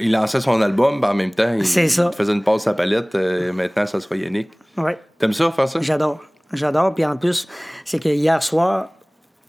Il lançait son album, puis en même temps, il, ça. il faisait une passe à palette. euh, maintenant, ça sera Yannick. Ouais. T'aimes ça, faire ça? J'adore. J'adore. Puis en plus, c'est que hier soir,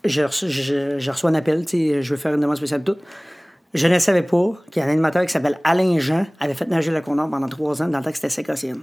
j'ai reçu, je- j'ai reçu un appel. tu sais, Je veux faire une demande spéciale toute. Je ne savais pas qu'il y a un animateur qui s'appelle Alain Jean avait fait nager le Condor pendant trois ans dans le temps que c'était.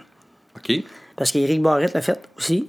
OK. Parce qu'Éric Barrette l'a fait aussi.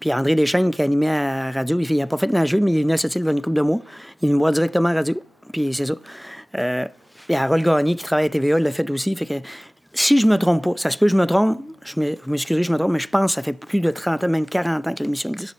Puis André Deschênes, qui animait à radio, il n'a pas fait nager, mais il est venu à cette île il y a une couple de mois. Il me voit directement à radio. Puis c'est ça. Euh, a Harold Gagné qui travaille à TVA, il l'a fait aussi. Fait que si je me trompe pas, ça se peut que je me trompe, je me- vous m'excuserez, je me trompe, mais je pense que ça fait plus de 30 ans, même 40 ans que l'émission existe.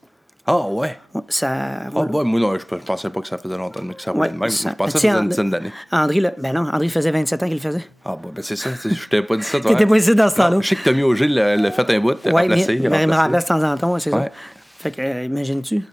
Ah, ouais. Ouais, Ça Ah, roule. bah, moi, non, je, je pensais pas que ça faisait longtemps que ça roulait Ouais, de même. ça- Je pensais que ça faisait une dizaine d'années. André, là, ben non, André faisait 27 ans qu'il le faisait. Ah, bah, ben, c'est ça. Je t'avais pas dit ça. T'étais pas ici dans ce temps-là. Je sais que Tommy Auger l'a fait un bout, t'as Ouais, remplacé. mais, il a mais il me remplace de temps en temps, ouais, c'est Ouais. ça. Fait que, euh, imagines-tu?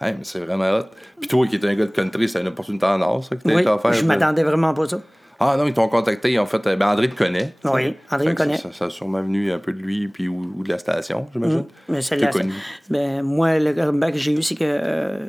Hey, mais c'est vraiment hot. Puis toi, qui es un gars de country, c'était une opportunité en or, ça, que t'as Oui, offert. je m'attendais vraiment pas à ça. Ah non, ils t'ont contacté, en fait. euh, Ben, André te connaît. Oui, André me connaît. Ça, ça a sûrement venu un peu de lui puis, ou, ou de la station, j'imagine. Mais c'est la- connu. Ben, moi, le comeback que j'ai eu, c'est que. euh,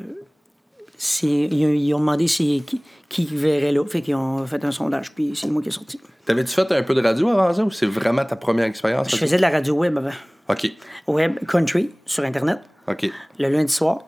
ils, ont- ils ont demandé qui, qui verrait là. Fait qu'ils ont fait un sondage, puis c'est moi qui est sorti. T'avais-tu fait un peu de radio avant ça ou c'est vraiment ta première expérience? Je faisais de la radio web avant. OK. Web country sur Internet. OK. Le lundi soir,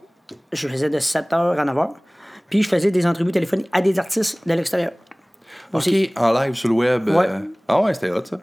je faisais de 7h à 9h. Puis je faisais des entrevues téléphoniques à des artistes de l'extérieur. OK, en live sur le web. Ouais. euh, Ah ouais, c'était hot, ça.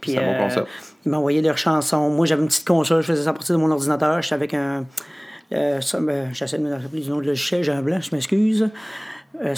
Puis C'est un bon euh, concept. ils m'envoyaient leurs chansons. Moi, j'avais une petite console, je faisais ça à partir de mon ordinateur. J'étais avec un. Euh, ben, J'essaie de me rappeler du nom de logiciel, j'ai un blanc, je m'excuse. Euh.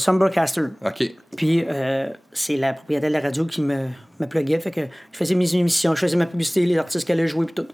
OK. Puis euh, c'est la propriétaire de la radio qui me, me pluguait. Fait que je faisais mes émissions, je faisais ma publicité, les artistes qui allaient jouer, puis tout.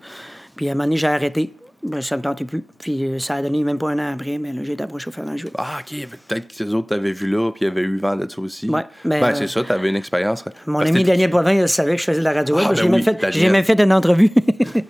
Puis à un moment donné, j'ai arrêté. Ben, ça me tentait plus. Puis euh, ça a donné même pas un an après, mais là, j'ai été approché au un jeu. Ah, OK. Peut-être que les autres t'avaient vu là puis ils avaient eu vent de ça aussi. Ouais, ben, Ben, euh, c'est ça, t'avais une expérience. Mon Parce ami Daniel Potvin, il savait que je faisais de la radio. Ah, j'ai ben même, oui, fait- j'ai même fait une entrevue.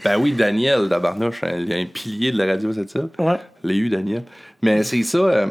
Ben oui, Daniel, Dabarnouche, un, un pilier de la radio, c'est ça? Ouais. L'ai eu, Daniel. Mais c'est ça. euh,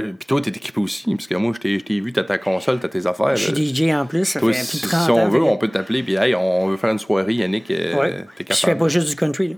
euh, puis toi, t'es équipé aussi, parce que moi, je t'ai je t'ai vu, t'as ta console, t'as tes affaires. je euh, suis DJ en plus, ça Toi, fait si, plus de 30 si on veut, on peut t'appeler, puis hey, on veut faire une soirée, Yannick, euh, Ouais. t'es Je fais capable. pas juste du country. là.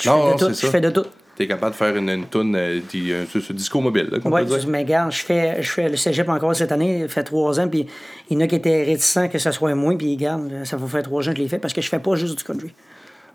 Je Non, fais de tout. Je fais de tout. T'es capable de faire une, une toune, euh, di- euh, sur, sur disco mobile, là, Oui, mais regarde, je fais, je fais le cégep encore cette année, fait trois ans, puis il y en a qui étaient réticents que ça soit moins, puis regarde, ça va faire trois ans que je l'ai fait parce que je fais pas juste du country.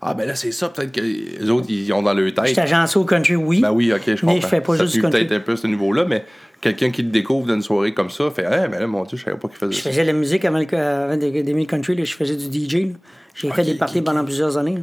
Ah, ben là, c'est ça, peut-être que les autres, ils ont dans leur Je tête. suis agencé au country, oui. Ben oui, ok, je comprends. Mais je fais pas ça juste du country. peut-être un peu ce niveau-là, mais quelqu'un qui le découvre d'une soirée comme ça fait Ah, ben là, mon Dieu, je savais pas qu'il faisait Je ça. faisais la musique avant, le, avant de- d'aimer le country, là, je faisais du DJ. J'ai fait des parties pendant plusieurs années. là.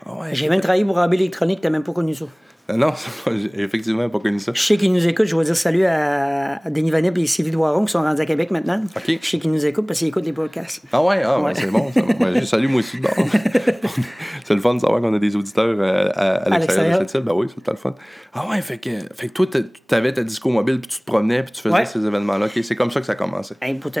Ouais, J'ai même travaillé pour AB Électronique, t'as même pas connu ça. Ah Non, effectivement pas connu ça. Je sais qu'ils nous écoutent, je vais dire salut à, Denis Vanet et Sylvie Doiron qui sont rendus à Québec maintenant. Ok. Je sais qu'ils nous écoutent parce qu'ils écoutent les podcasts. Ah ouais, ah, ben, Ouais. c'est bon. Ben, je salue moi aussi. Bon. c'est le fun de savoir qu'on a des auditeurs euh, à, à, l'extérieur de cette île. Ben oui, c'est le fun. Ah ouais, fait que, fait que toi, t'a- t'avais ta disco mobile, puis tu te promenais, puis tu faisais Ouais. ces événements-là. C'est comme ça que ça a commencé. Hey, pour te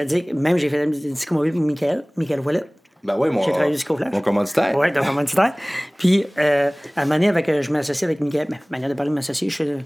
dire, même j'ai fait la disco mobile pour Michael, Michael Voilette. Ben ouais, mon, J'ai travaillé au Disco Flash. mon commanditaire. Oui, dans le commanditaire. Puis, euh, à un moment donné, avec, euh, je m'associe avec Michael. Ben, manière de parler de m'associer, je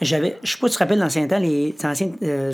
j'avais, je sais pas si tu te rappelles, l'ancien temps, les anciens euh,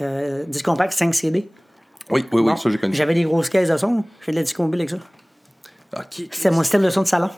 euh, disques compacts 5 CD. Oui, oui, oui, Bon, ça j'ai connu. J'avais des grosses caisses de son. Je fais de la disco mobile avec ça. Ok. C'était mon système de son de salon.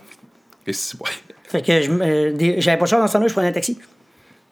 Et si- ouais. Fait que je, euh, j'avais pas de char dans ce temps-là, je prenais un taxi.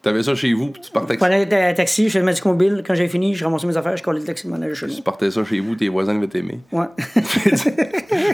T'avais ça chez vous, puis tu partais, Je prenais un taxi, je faisais ma mobile. Quand j'avais fini, je ramassais mes affaires, je collais le taxi, je m'en allais chez tu partais ça chez vous, tes voisins devaient t'aimer. Ouais.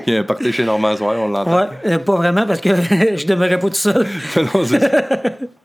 Il y a un party chez Normand Soir, on l'entend. ouais, euh, pas vraiment parce que je demeurais pas tout seul. Non, c'est ça.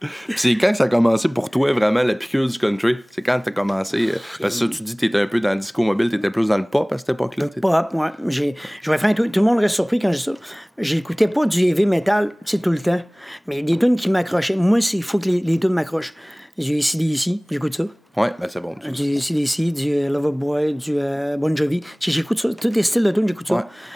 Puis c'est quand que ça a commencé pour toi vraiment la piqûre du country? C'est quand t'as commencé? euh, Parce que ça, tu dis que t'étais un peu dans le disco mobile, t'étais plus dans le pop à cette époque-là. Pop, ouais. J'ai, je vais faire un truc. Tout le monde reste surpris quand je dis ça. J'écoutais pas du heavy metal, tu sais, tout le temps. Mais des tunes qui m'accrochaient. Moi, il faut que les, les tunes m'accrochent. Du ACDC, j'écoute ça. Ouais, ben c'est bon. tu- Du ACDC, du euh, Loverboy, du euh, Bon Jovi. Tu J'écoute ça. Tous les styles de tunes, j'écoute ça. Ouais.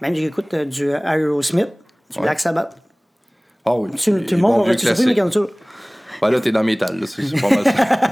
Même j'écoute euh, du Aerosmith, du Ouais. Black Sabbath. Ah oui. Tout, le monde va rester surpris, mais quand ça. Ouais, là, t'es dans métal, là. C'est pas mal ça.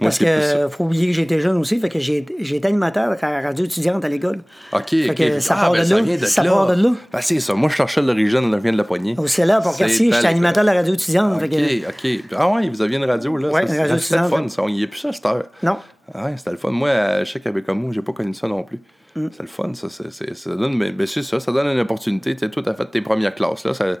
Moi, Parce que euh, faut oublier que j'étais jeune aussi, fait que j'ai j'ai été animateur à la radio étudiante à l'école. OK, Fait que ça Ah, part ben, de là. Ça là. part de là. Ben, c'est ça. Moi, je cherchais l'origine, là, vient de la poignée. Au CELA, pour quartier, j'étais animateur de la radio étudiante. OK, que- OK. Ah ouais, vous aviez une radio, là. Ça, une radio C'était le fun, ça. Il n'y a plus ça, à cette heure. Non. Ah Ouais, c'était le fun. Moi, à Cheikh Abécomo, j'ai pas connu ça non plus. Mm. C'est le fun, ça. ça donne, mais, ben, c'est ça, ça donne une opportunité. Tu sais, toi, t'as fait tes premières classes, là. Ça,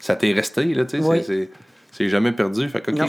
ça t'est resté, là, tu sais. Oui. C'est- jamais perdu. Fait que, OK. Non.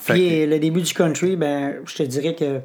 Fait Puis que- euh, le début du country, ben, je te dirais que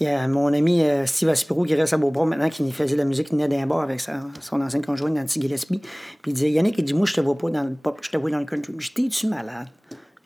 il y a mon ami euh, Steve Aspiro qui reste à Beauport maintenant, qui faisait de la musique, qui venait d'un bar avec sa, son ancienne conjointe Nancy Gillespie. Puis il disait Yannick, il dit Moi, je te vois pas dans le pop, je te vois dans le country. T'es-tu malade?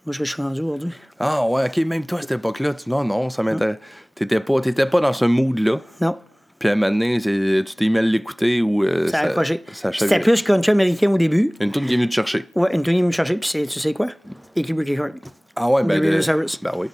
Moi, je suis rendu aujourd'hui. Ah ouais, OK, même toi, à cette époque-là, tu... non, non, ça m'intéresse. T'étais pas, t'étais pas dans ce mood-là. Non. Puis à un moment donné, c'est- tu t'es mis à l'écouter ou... euh, Ça a accroché. C'était plus country américain au début. Une tune qui est venue te chercher. Ouais, une tenue me chercher, puis c'est- tu sais quoi? Équipe Ricky Hart. Tu Ah ouais, ben... De- Cyrus. Ben oui.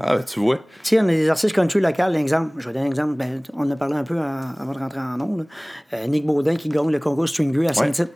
Ah, ben tu vois. sais, on a des artistes country locaux, l'exemple. Je vais donner un exemple. Ben, on en a parlé un peu en- avant de rentrer en ondes. Euh, Nick Baudin qui gagne le concours String à Saint-Tite.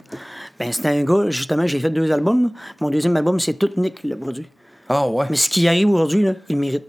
Ben, c'était un gars, justement, j'ai fait deux albums. Mon deuxième album, c'est tout Nick qui l'a produit. Ah ouais. Mais ce qui arrive aujourd'hui, il le mérite.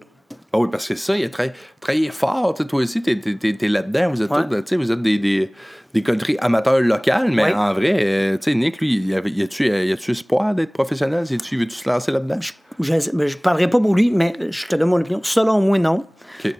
Ah oui, parce que ça, il a tra- travaillé fort. tu Toi aussi, t'es, t'es là-dedans. Vous êtes, Ouais. tous, tu vous êtes des, des, des country amateurs locaux, mais Ouais. en vrai, euh, tu sais, Nick, lui, y avait- y a-tu, y a-tu espoir d'être professionnel? Y a-tu- Veux-tu se lancer là-dedans? Je ne parlerai pas pour lui, mais je te donne mon opinion. Selon moi, non.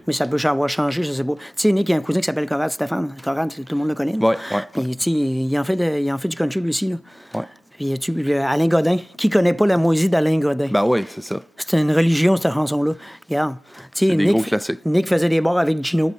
Mais ça peut avoir changé, je sais pas. Tu sais, Nick, il y a un cousin qui s'appelle Corrad Stéphane. Corrad, tout le monde le connaît. Ouais, ouais, tu sais, il en fait, de- il en fait du country lui aussi. Là. Puis, tu Alain Godin. Qui connaît pas la moisie d'Alain Godin? Ben oui, c'est ça. C'était une religion, cette chanson-là. Regarde. C'est des Nick, gros classiques. Nick faisait des bars avec Gino.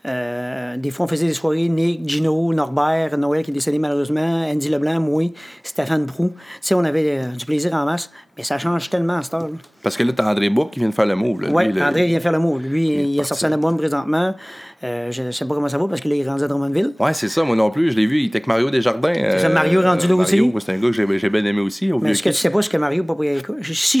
Euh, des fois, on faisait des soirées, Nick, Gino, Norbert, Noël qui est décédé malheureusement, Andy Leblanc, moi, Stéphane Prou. Tu sais, on avait euh, du plaisir en masse. Mais ça change tellement à cette heure. Parce que là, t'as André Bourg qui vient de faire le move. Oui, là, André vient faire le mot. Lui, il, a parti. sorti un album présentement. Euh, je ne sais pas comment ça va parce qu'il est rendu à Drummondville. Ouais, c'est ça, moi non plus. Je l'ai vu, il était avec Mario Desjardins. ça, Mario rendu là aussi? Mario, c'est un gars que j'ai, bien aimé aussi. Au Mais ce que tu sais pas, c'est que Mario, propriétaire, si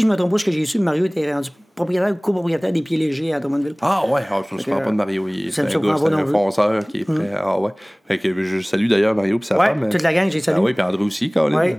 je me trompe pas, ce que j'ai su, Mario était rendu propriétaire ou copropriétaire des pieds légers à Drummondville. Ah ouais, ah, je me souviens pas de Mario. C'est un gars, c'est un fonceur qui est prêt. Ah ouais. Fait que je salue d'ailleurs Mario et sa Ouais, femme. toute la gang, j'ai salué. Ah oui, puis André aussi. Oui.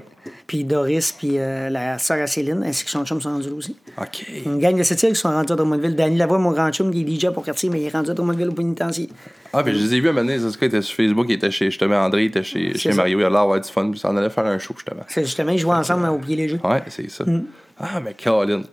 Puis Doris, puis euh, la sœur à Céline, ainsi que son chum sont rendus là aussi. OK. Une gang de îles qui sont rendus à Drummondville. Danny Lavoie, mon grand chum, qui est DJ pour quartier, mais il est rendu à Drummondville au pénitencier. Ah, ben je les ai vus à moment donné, ce gars était sur Facebook, il était chez, justement, André, il était chez, chez. Mario, il a l'air d'avoir du fun, puis ça en allait faire un show, justement. C'est justement, ils jouaient ensemble au pied léger. Ouais, c'est ça. Mm. Ah, mais Colin.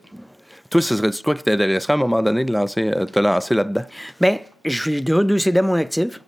Toi, ce serait-tu toi qui t'intéresserait à un moment donné de lancer, euh, te lancer là-dedans? Ben, j'ai déjà deux CD à mon actif.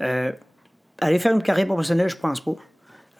Euh, aller faire une carrière professionnelle, je pense pas.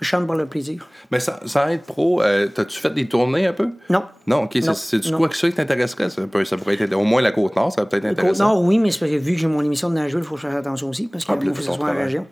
Je chante pour le plaisir. Mais sans, sans être pro, euh, t'as-tu fait des tournées un peu? Non. Non, ok, c'est- non. quoi que ça qui t'intéresserait? Ça, peut- ça pourrait être au moins la Côte-Nord, ça peut-être être intéressant. Nord, oui, mais c'est parce que vu que j'ai mon émission de Nashville, il faut que je fasse attention aussi, parce qu'il Ah, faut que ce soit en région.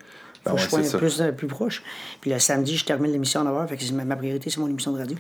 Ben faut que ouais, je sois plus, euh, plus proche. Puis le samedi, je termine l'émission à 9h, fait que ma, ma priorité, c'est mon émission de radio.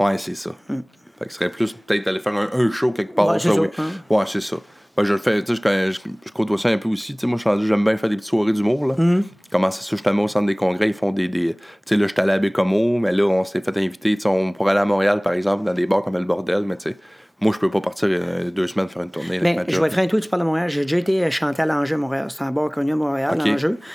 Ouais, c'est ça. Fait que ce serait plus peut-être aller faire un, un show quelque part. Mm. Ouais, c'est ça, ça, oui. hein. Ouais, c'est ça. Je le fais, tu sais, je, je, je côtoie ça un peu aussi. Tu sais, moi, je suis j'aime bien faire des petites soirées d'humour, là. Mm. Commencer ça justement au centre des congrès, ils font des. des tu sais, là, j'étais allé à Bécomo, mais là, on s'est fait inviter, tu sais, on pourrait aller à Montréal, par exemple, dans des bars comme le bordel, mais tu sais, moi, je peux pas partir euh, deux semaines faire une tournée. avec Mais ma Ben, je vais être franc, toi, tu parles de Montréal. J'ai déjà été chanter à l'Angers Montréal. C'est un bar connu à Montréal, Ok. l'Angers.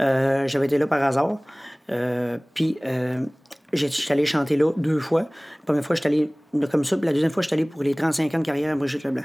Euh, J'avais été là par hasard. Euh, puis, euh, j'ai- j'étais allé chanter là deux fois. La première fois, j'étais allé comme ça. Puis la deuxième fois, j'étais allé pour les 35 ans de carrière à Brigitte Leblanc.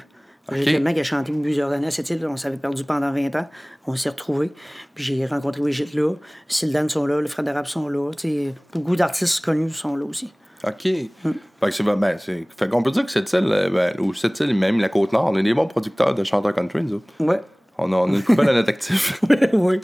Brigitte Ok. Leblanc qui a chanté plusieurs années à cette île. On s'avait perdu pendant 20 ans. On s'est retrouvés. Puis j'ai rencontré Brigitte là. Syldan sont là. Le Fred Arabe sont là. Tu sais, beaucoup d'artistes connus sont là aussi. OK. Mm. Fait que c'est ben, c'est- fait qu'on peut dire que cette île, euh, ben, ou cette île, même la Côte-Nord, on est des bons producteurs de chanteurs country, nous autres. Ouais. On a, on a une coupelle à notre actif. oui.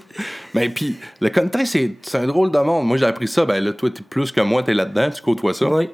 Mais puis, le country, c'est c'est un drôle de monde. Moi, j'ai appris ça. Ben là, toi, t'es plus que moi, t'es là-dedans, tu côtoies ça. Oui.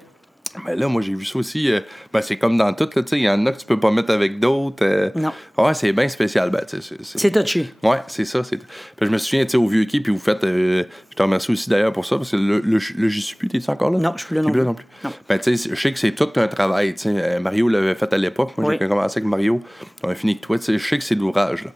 Mais là, moi, j'ai vu ça aussi. euh, ben, c'est comme dans tout, là, tu sais. Il y en a que tu peux pas mettre avec d'autres. euh, Non. Ouais, c'est bien spécial. Ben, c'est- touché. Ouais, c'est ça. Puis je me souviens, tu sais, au vieux quai, puis vous faites. euh, je te remercie aussi d'ailleurs pour ça, parce que le, le, le j'y suis plus, t'es-tu encore là? Non, je suis plus là non plus. non plus. Non. Ben, tu sais, je sais que c'est tout un travail, sais. Mario l'avait fait à l'époque. Moi, Oui. j'ai commencé avec Mario. On a fini avec toi. Je sais que c'est de l'ouvrage, là.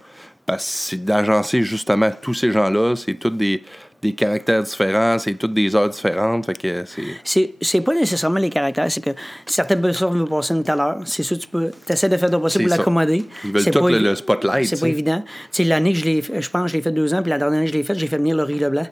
Parce que c'est d'agencer justement tous ces gens-là. C'est tous des, des caractères différents, c'est toutes des heures différentes. Fait que c'est. C'est, c'est pas nécessairement les caractères, c'est que certaines personnes veulent passer une telle heure. C'est sûr, tu peux. essaies de faire ton possible C'est pour l'accommoder. Ils veulent C'est tout le, le spotlight. C'est pas évident. Tu sais, l'année que je l'ai fait- je pense, je l'ai fait deux ans, puis la dernière année que je l'ai fait, j'ai fait venir Laurie Leblanc.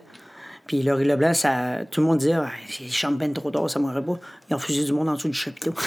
Puis Laurie Leblanc, ça, tout le monde disait, ah, il chante bien trop tard, ça m'aurait pas. Ils ont fusillé du monde en dessous du chapiteau. puis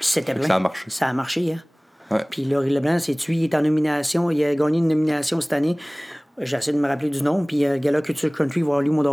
c'était plein. ça a marché. Ça a marché, hein. Ouais. Puis Laurie Leblanc, c'est tu, il est en nomination. Il a gagné une nomination cette année. J'essaie de me rappeler du nom. Puis euh, Gala Culture Country va avoir lieu au mois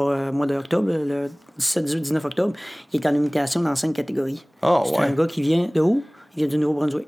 de- euh, d'octobre, le 17, 18, 19 octobre. Il est en nomination dans cinq catégories. Ah, c'est ouais. un gars qui vient de où? Il vient du Nouveau-Brunswick.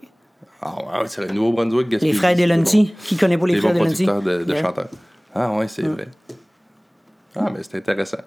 Ah ouais, c'est le Nouveau-Brunswick, Les frères Delanty. bon. Qui connaît pas les Des frères de, de Yeah. chanteurs. Ah ouais, c'est vrai. Ah, mais c'est intéressant.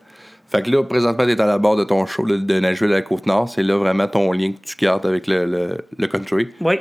Fait que là, présentement, t'es à la barre de ton show là, de Nashville à la Côte-Nord. C'est là vraiment ton lien que tu gardes avec le, le, le country. Oui.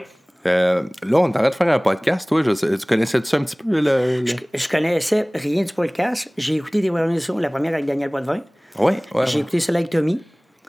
Euh, là, on t'arrête de faire un podcast, toi. Je tu connaissais ça un petit peu? Le, le- Je connaissais rien du podcast. J'ai écouté des émissions. La première avec Daniel Poitvin. Ouais, ouais. J'ai Ouais, écouté celle avec Tommy.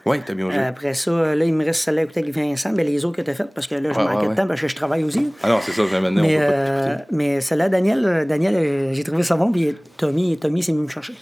t'as bien joué. Euh, après ça, là, il me reste celle-là à écouter avec Vincent. Mais les autres que tu as faites, parce que là, je Ouais, manquais ouais, de temps parce que je travaille aussi. Ah non, c'est ça, j'ai maintenant, Mais, euh, mais celle-là, Daniel, euh, Daniel j'ai trouvé ça bon. Puis Tommy, Tommy s'est venu me chercher.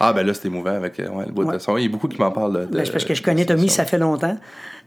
Ah, ben là, c'était émouvant avec euh, ouais, le bout de Ouais. son. Il y a beaucoup qui m'en parlent. De, Ben, c'est parce que je connais Tommy, ça fait longtemps.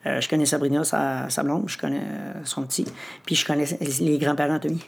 Euh, je connais Sabrina, sa, sa blonde, je connais euh, son petit. Puis je connais les grands-parents de Tommy.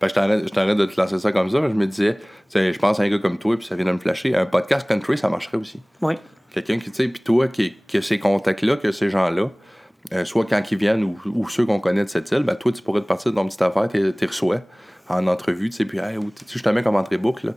Ben, je t'arrête de te lancer ça comme ça, mais je me disais, tu sais, je pense à un gars comme toi, puis ça vient de me flasher. Un podcast country, ça marcherait aussi. Oui. Quelqu'un qui, tu sais, puis toi, qui, a ces contacts-là, qui a ces gens-là, euh, soit quand ils viennent ou, ou ceux qu'on connaît de cette île, ben, toi, tu pourrais te partir de ton petite affaire, t'es t'es reçois en entrevue, tu sais, puis hey, tu mets comme entrée boucle, là.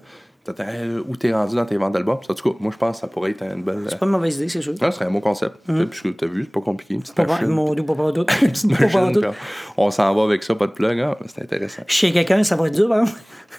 Où t'es rendu dans tes ventes d'albums. En tout cas, moi, je pense que ça pourrait être une belle. C'est pas une mauvaise idée, c'est sûr. Ce serait un bon concept. Tu sais, Puis t'as vu, c'est pas compliqué. Une petite machine. mon pas on s'en va avec ça, pas de plug. Ah, c'est intéressant. Chez quelqu'un, ça va être dur, hein?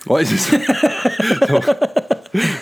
Ouais, c'est ça.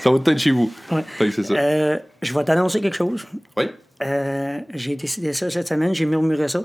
ça va peut-être chez vous. Ouais. C'est ça. Euh, je vais t'annoncer quelque chose. Oui. Euh, j'ai décidé ça cette semaine, j'ai murmuré ça.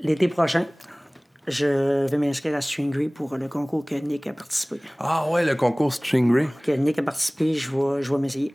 L'été prochain, je vais m'inscrire à Stringray pour le concours que Nick a participé. Ah ouais, le concours Stingray. Que Nick a participé, je vais, je vais m'essayer.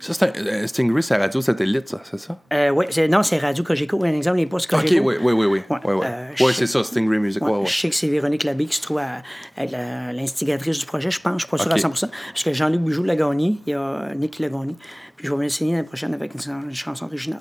Ça, c'est un. euh, Stingray, c'est la radio satellite, ça, c'est ça? Euh, c'est- non, c'est Radio Cogeco. Un exemple, les postes Ok, Cogeco. oui, oui, oui, oui. Ouais, Ouais, ouais. euh, Ouais, c'est ça, Stingray Music. Ouais. Je sais que c'est Véronique Labbé qui se trouve à, à être l'instigatrice du projet, je pense. Je suis pas sûr Ok. à 100 Parce que Jean-Luc Bujoux l'a gagné. Il y a Nick qui l'a gagné. Puis je vais m'essayer l'année prochaine avec une, une chanson originale.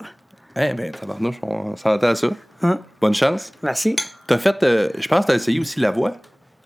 Eh ben, tabarnouche, on s'entend à ça. Hein? Bonne chance. Merci. T'as fait, euh, je pense que t'as essayé aussi la voix.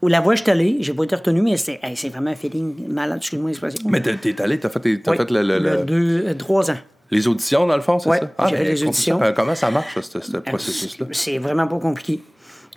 Ou la voix, je suis allé. J'ai pas été retenu, mais c'est hey, vraiment un feeling malade, excuse-moi l'expression. Mais t'es allé, t'as fait, Oui, fait le, le- le- deux, euh, trois ans. les auditions, dans le fond, c'est Ouais, ça? Ah, j'ai fait les auditions. Euh, Comment ça marche, ce, ce processus-là? C'est vraiment pas compliqué.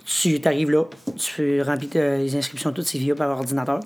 Tu arrives là, tu remplis tes- les inscriptions, toutes c'est via par ordinateur.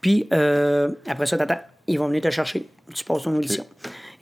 Puis euh, après ça, t'attends. Ils vont venir te chercher. Tu passes ton audition.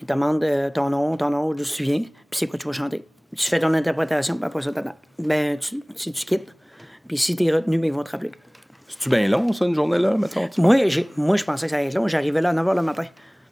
Ils te demandent euh, ton nom, ton nom, d'où tu viens, puis c'est quoi tu vas chanter. Tu fais ton interprétation, puis après ça, t'attends. Ben, tu, si tu quittes, puis si t'es retenu, ben, ils vont te rappeler. C'est-tu bien long, ça, une journée-là, mettons? Moi, j'ai, moi, je pensais que ça allait être long. J'arrivais là à 9h le matin.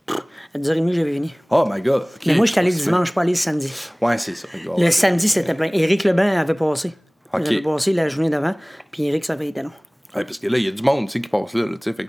Pff, À 10h30, j'avais fini. Oh my God. Mais moi, je suis allé le dimanche, pas allé le samedi. Ouais, c'est ça. regarde. Le samedi, c'était plein. Éric Leblanc avait passé. Ok. Il avait passé la journée d'avant, puis Éric, ça avait été long. Ouais, parce que là, il y a du monde tu sais, qui passe là. là, fait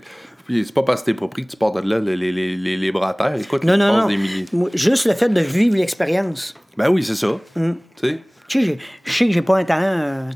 c'est pas parce que t'es pas pris que tu pars de là les, les, les, les, bras à terre. Écoute, Non, non, non. des milliers. Juste le fait de vivre l'expérience. Ben oui, c'est ça. Mm. Tu sais? Tu sais, je sais que j'ai pas un talent. euh,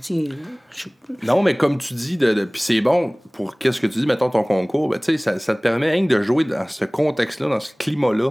Non, mais comme tu dis, de, de- puis c'est bon pour qu'est-ce que tu dis, mettons ton concours, ben, tu sais, ça, ça te permet rien que de jouer dans ce contexte-là, dans ce climat-là,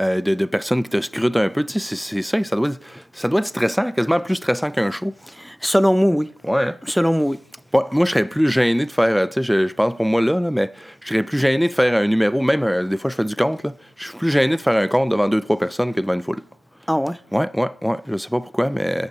euh, de, de personnes qui te scrutent un peu. Tu sais, c'est- ça, ça doit, être, ça doit être stressant, quasiment plus stressant qu'un show. selon moi, oui. Ouais. hein? Selon moi, oui. Ouais, moi, je serais plus gêné de faire, euh, tu sais, je, je pense pour moi là, là, mais je serais plus gêné de faire un numéro, même euh, des fois je fais du compte, là. Je suis plus gêné de faire un compte devant deux, trois personnes que devant une foule. Ah ouais? Ouais, ouais, ouais. Je sais pas pourquoi, mais.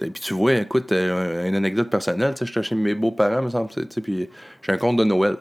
Et puis tu vois, écoute, euh, une anecdote personnelle, tu sais, j'étais chez mes beaux-parents, me semble, tu sais, puis j'ai un compte de Noël.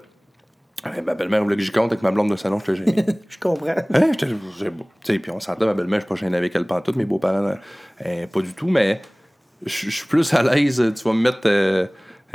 Ma belle-mère voulait que j'y compte avec ma blonde de salon, j'étais gêné. Je comprends. Hein, j'étais- tu puis on s'entend, ma belle-mère, je suis pas gêné avec elle pantoute, mes beaux-parents, pas du tout, mais je je suis plus à l'aise, tu vas me mettre euh,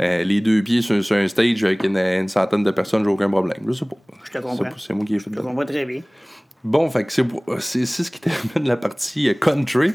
euh, les deux pieds sur, sur un stage avec une, une centaine de personnes, j'ai aucun problème. Je sais pas. Je te comprends. C'est moi qui ai fait Je comprends très bien. Bon, fait que c'est ce qui termine la partie euh, country.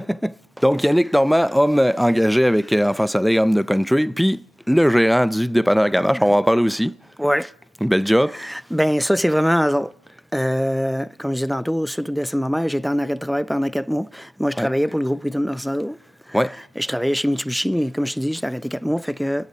Donc, Yannick Normand, homme euh, engagé avec Enfant Soleil, homme de country, puis le gérant du dépanneur Gamache, on va en parler aussi. Ouais. Belle job. Ben, ça, c'est vraiment un. Euh, comme je disais tantôt, suite au décès de ma mère, j'étais en arrêt de travail pendant quatre mois. Moi, je travaillais pour le groupe Wheaton Mercado. Ouais. Je travaillais chez Mitsubishi, mais comme je te dis, j'étais arrêté quatre mois. Fait que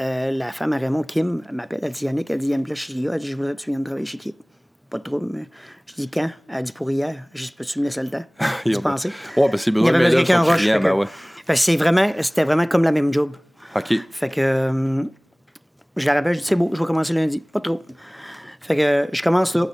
euh, la femme à Raymond, Kim, elle m'appelle, elle dit Yannick, elle dit, il y a une place chez Kia. Elle dit, je voudrais que tu viennes travailler chez Kia. Pas de trouble, mais je dis quand? Elle dit pour hier. Je dis, peux-tu me laisser le temps? Tu pensais? Ouais, parce y besoin de quelqu'un en client, fait que- ben ouais. fait que c'est vraiment, c'était vraiment comme la même job. OK. Fait que euh, je la rappelle, je dis c'est beau, je vais commencer lundi. Pas trop. Fait que je commence là.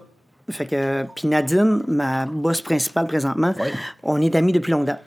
Fait que puis Nadine, ma boss principale présentement, Ouais. on est amis depuis longue date.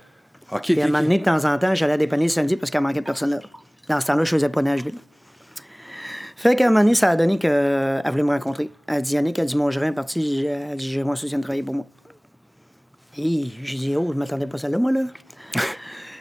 OK. Puis à un moment donné, de temps en temps, j'allais dépanner le samedi parce qu'elle manquait de personnel. Dans ce temps-là, je faisais pas Nashville. Fait qu'à un moment donné, ça a donné qu'elle voulait me rencontrer. Elle dit Yannick, elle dit mon gérant est parti, elle dit j'ai moi souci de travailler pour moi. Et j'ai dit oh, je m'attendais pas à celle-là, moi là.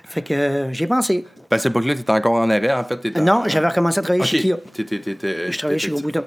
fait que euh, j'ai pensé. Ben, à cette époque-là, t'étais encore en arrêt, en fait. en- Non, j'avais recommencé à travailler chez Kia. Je travaillais chez Gros Bouton.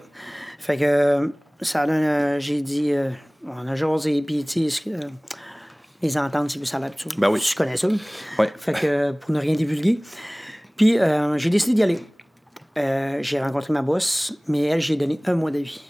Fait que euh, ça donne, euh, j'ai dit, euh, on a jasé, puis tu sais, euh, les ententes, c'est plus ça là-dessus. Ben oui. Je connais ça. Ouais. Fait que euh, pour ne rien divulguer. Puis euh, j'ai décidé d'y aller. Euh, j'ai rencontré ma boss, mais elle, j'ai donné un mois d'avis.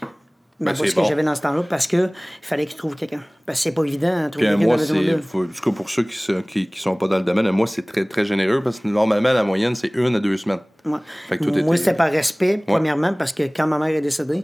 Ma Ben, boss que bon. j'avais dans ce temps-là, parce que il fallait qu'il trouve quelqu'un. Parce que c'est pas évident de Puis trouver un quelqu'un mois, dans le faut- En tout cas, pour ceux qui, se- qui, qui sont pas dans le domaine, un mois, c'est très, très généreux parce que normalement, la moyenne, c'est une à deux semaines. Ouais. Fait que tout Moi, était- c'était par respect, premièrement, parce que quand ma mère est décédée,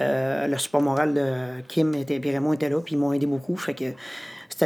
euh, le support moral de Kim et Raymond était là, puis ils m'ont aidé beaucoup. Fait que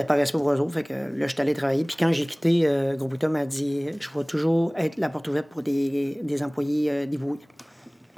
c'était respect pour eux autres. Fait que là, je suis allé travailler. Puis quand j'ai quitté, euh, Gros m'a dit Je vais toujours être la porte ouverte pour des, des employés euh.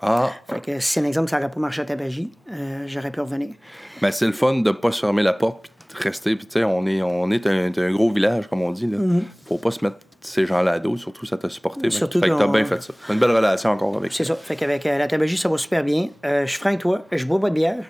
Ah, Fait que si un exemple, ça n'aurait pas marché à Tabagie, euh, j'aurais pu revenir. Ben, c'est le fun de pas se fermer la porte puis de rester. Puis, tu sais, on est, on est un, un gros village, comme on dit. Là. Mm-hmm. Faut pas se mettre. ces gens-là à dos, surtout ça t'a supporté. Surtout fait que t'as bien fait ça. Une belle relation encore avec C'est ça. Fait qu'avec euh, la tabagie, ça va super bien. Euh, je suis franc avec toi. Je bois pas de bière.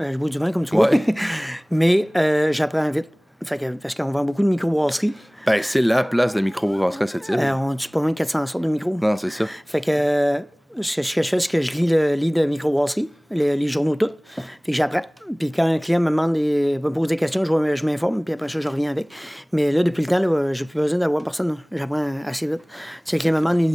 Euh, je bois du vin, comme tu vois. Ouais. Mais euh, j'apprends vite. Fait que, parce qu'on vend beaucoup de microbrasseries. Ben, c'est la place de microbrasserie à cette île. Euh, on dit pas moins de 400 sortes de micros. Non, c'est ça. Fait que ce que, que je fais, c'est que je lis le livre de microbrasserie, les, les journaux tout. Fait que j'apprends. Puis quand un client me demande des, me pose des questions, je, m'informe, puis après ça, je reviens avec. Mais là, depuis le temps, là, j'ai plus besoin d'avoir personne. J'apprends assez vite. Tu sais, le client me demande une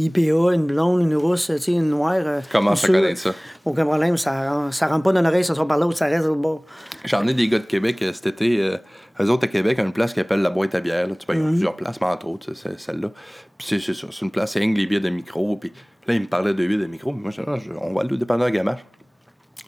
IPA, une blonde, une rousse, tu sais, une noire. euh, une sûre. connaître ça? Aucun problème, ça, rentre- ça rentre pas dans l'oreille, ça sort par l'autre, ça reste au bord. J'en ai des gars de Québec euh, cet été. euh, eux autres à Québec, ont une place qui appelle la boîte à bière. Là. Tu vois, ils ont plusieurs places, mais entre autres, c'est celle-là. Puis c'est c'est ça. C'est une place, c'est les bières de micro. Puis là, ils me parlaient de bières de micro. Mais moi, je je- on va aller au dépanneur Gamache.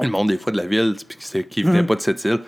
Le monde, des fois, de la ville, puis qui, venait pas de cette île.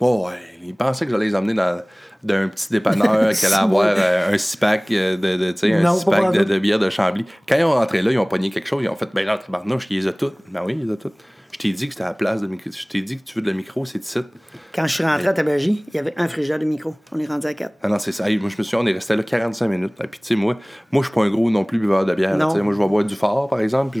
Oh, ouais, ils pensaient que j'allais les emmener dans d'un petit dépanneur qui allait avoir euh, un six-pack euh, de, un Non, de, pantoute. de bière de Chambly. Quand ils ont rentré là, ils ont pogné quelque chose, ils ont fait, ben là, tabarnouche, ils les ont toutes. Ben oui, ils les ont toutes. Je t'ai dit que c'était à la place de micro. Je t'ai dit que tu veux de la micro, c'est de site. Quand je suis rentré à Tabagie, il y avait un frigidaire de micro. On est rendu à quatre. Ah non, c'est ça. Hey, moi, je me suis on est resté là 45 minutes. Et puis, tu sais, moi, moi je suis pas un gros non plus buveur de bière. Moi, je vais boire du fort, par exemple, puis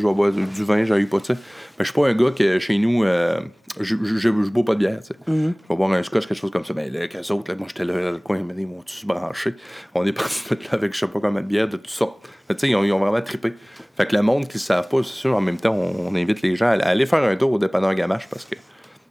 je vais boire du, du vin, j'ai eu pas, tu sais. Mais je suis pas un gars que chez nous, euh, je, je bois pas de bière. Mm-hmm. Je vais boire un scotch, quelque chose comme ça. Ben, là, qu'eux autres, là, moi, j'étais là, dans le coin, ils m'ont dit, tous branché. On est parti de là avec je sais pas combien de bières de toutes sortes. Mais tu sais, ils ont, ils ont vraiment trippé. Fait que le monde qui le savent pas, c'est sûr, en même temps, on, on invite les gens à, aller faire un tour au dépanneur Gamache parce que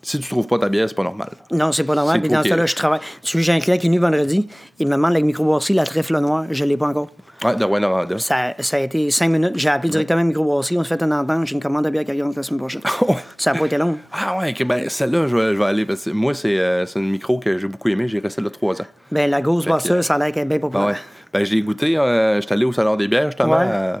si tu trouves pas ta bière, c'est pas normal. Non, c'est pas normal. Puis dans ce cas-là, je travaille. Tu vois, j'ai un client qui est venu vendredi. Il me demande la microbrasserie, la trèfle noire. Je l'ai pas encore. Ouais, de Rwanda. Ça, ça a été cinq minutes. J'ai appelé directement la microbrasserie. On s'est fait une entente. J'ai une commande de bière qui arrive la semaine prochaine. ça n'a pas été long. Ah ouais, ok, ben celle-là, je vais, je vais aller. Parce que moi, c'est euh, une micro que j'ai beaucoup aimé. J'ai resté là trois ans. Ben, la Ghostbuster, Fait que- ça a l'air qu'elle est bien populaire. ouais. Ben, je l'ai goûté. euh, J'étais allé au Salon des bières, justement. Ouais. à-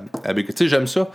avec, tu sais, j'aime ça.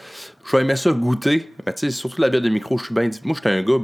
Je vais aimer ça goûter. Mais tu sais, surtout la bière de micro, je suis bien. Moi, j'étais un gars,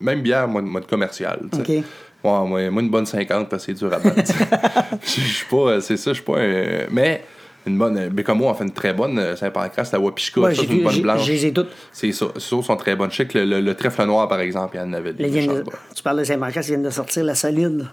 même bière, moi, de mode commercial. Ouais, moi, moi, une bonne 50, parce que c'est dur à battre. Je suis pas. euh, C'est ça, je suis pas un. Mais. Une bonne. euh, Bécamo en fait une très bonne. euh, Saint-Pancras, la Wapichka, Ouais, ça, j'ai c'est une bonne j'ai- blanche. je les ai toutes. C'est ça. Ceux sont très bonnes. Je sais que le, le- le trèfle noir, par exemple, il y en avait des de- tu parles de Saint-Pancras, ils viennent de sortir la solide.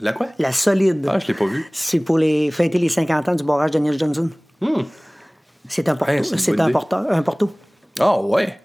La quoi? La solide. Ah, je l'ai pas vu. C'est pour les fêter les 50 ans du barrage de Daniel Johnson. C'est un porto. Hmm. c'est un idée. porteur, un porto. Ah, ouais.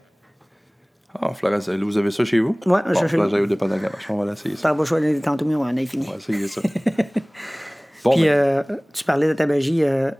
Ah, Florence, vous avez ça chez vous? Bon, Florence, nous. j'aille au dépanneur Gamache. On va l'essayer ça. Pas choisi tantôt, mais on a fini. On va essayer ça. bon, Puis ben, euh, tu parlais de tabagie. euh,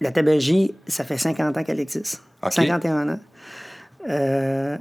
la tabagie, ça fait 50 ans qu'elle existe. Ok. 51 ans. Euh,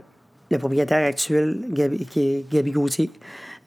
le propriétaire actuel, Gabi, qui est Gabi Gauthier,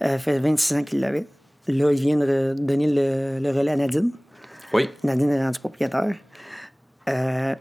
fait 26 ans qu'il l'avait. Là, il vient de donner le, le relais à Nadine. oui. Nadine est rendue propriétaire.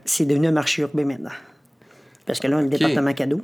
C'est devenu un marché urbain maintenant. Parce que là, le département cadeau,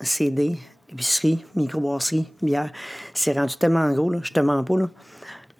CD, épicerie, microbrasserie, bière, c'est rendu tellement gros, là, je te mens pas, là.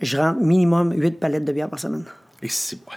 Je rentre minimum 8 palettes de bière par semaine. Et si, ouais.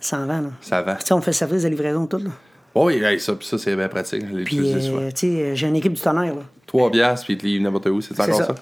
Ça en vend, là. Ça va. Tu sais, on fait service de livraison, tout, là. Oui, hey, ça, puis ça c'est bien pratique. Puis, euh, tu sais, j'ai une équipe du tonnerre, là. Trois bières, puis ils te livrent n'importe où. C'est encore ça. ça?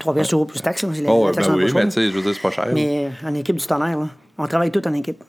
3 pièces euros plus taxes, là. c'est la- Oh, la ouais, taxe ben en oui, mais tu sais, je veux dire, c'est pas cher. Mais euh, en équipe du tonnerre, là, on travaille tout en équipe.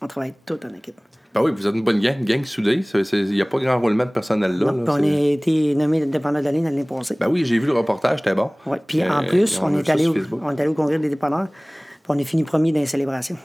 On travaille tout en équipe. Ben oui, vous êtes une bonne gang, une gang soudée. Il n'y a pas grand roulement de personnel là. Non, là, on c'est- a été nommé dépendant de l'année l'année passée. Ben oui, j'ai vu le reportage, c'était bon. Ouais, puis Euh, en plus, on, est allé au, on est allé au congrès des dépanneurs, puis on est fini premier dans les célébrations.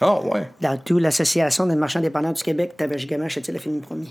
Ah, ouais. Dans toute l'association des marchands dépanneurs du Québec, Tabagie Gamache, a fini premier.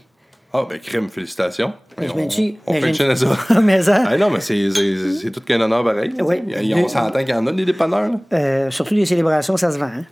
Ah, ben crème, félicitations. Mais je on, me dis- on mais fait une je- chaîne à ça. Mais ça, Ah non, mais c'est, c'est, c'est tout qu'un honneur pareil. Oui. On s'entend qu'il y en a des dépanneurs, là. euh, surtout les célébrations, ça se vend. Hein?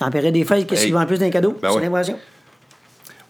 En période des fêtes, qu'est-ce Hey. qui vend plus d'un cadeau? Ben ouais. Célébration.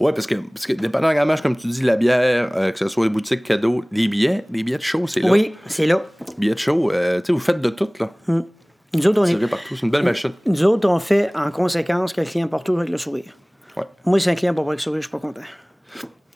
Ouais, parce que, parce que dépanneur Gamache, comme tu dis, la bière, euh, que ce soit les boutiques cadeaux, les billets, les billets de show, c'est là. Oui, c'est là. Billets de show, euh, tu sais, vous faites de tout, là. Nous autres, on est- partout, c'est une belle machine. nous autres, on fait en conséquence que le client porte toujours avec le sourire. Ouais. Moi, c'est un client pour pas avec le sourire, je suis pas content.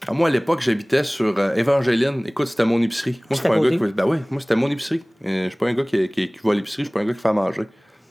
Ah, moi, à l'époque, j'habitais sur euh, Évangéline. Écoute, c'était mon épicerie. Moi, je suis pas un gars qui. Ben oui, moi, c'était mon épicerie. Euh, je suis pas un gars qui, qui, qui va à l'épicerie, je suis pas un gars qui fait à manger.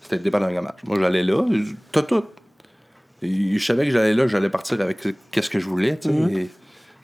C'était le dépanneur Gamache. Moi, j'allais là, t'as tout. Et je savais que j'allais là, j'allais partir avec qu'est-ce que je voulais, tu sais. Mhm. et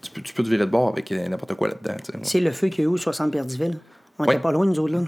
Tu peux, tu peux te virer de bord avec n'importe quoi là-dedans, tu sais. Tu sais, le feu qu'il y a eu au 60 Pierdiville, on Ouais. était pas loin, nous autres, là.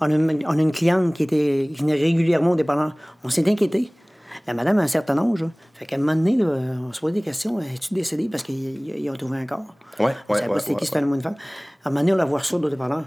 On a, une, on a une cliente qui, était, qui venait régulièrement au dépanneur. On s'est inquiété. La madame a un certain âge. là. Fait qu'à un moment donné, là, on se posait des questions. Es-tu décédée? Parce qu'ils ont trouvé un corps. Ouais, On ouais, savait pas ouais, c'était ouais, qui, c'était un homme ou une femme. À un moment donné, on la voit sourde au dépanneur.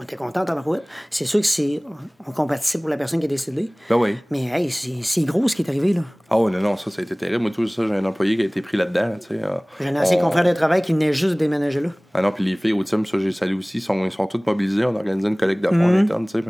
On était contents, tabarouette. C'est sûr que c'est. On compatissait pour la personne qui est décédée. Ben oui. Mais, hey, c'est gros ce qui est arrivé, là. Ah oui, non, non, ça, ça a été terrible. Moi, tout ça, j'ai un employé qui a été pris là-dedans. tu sais. ah. J'ai un ancien On- confrère de travail qui venait juste de déménager là. Ah non, puis les filles au team, ça, j'ai salué aussi, ils sont, ils sont toutes mobilisées. On a organisé une collecte de fonds Mhm. en interne, tu sais,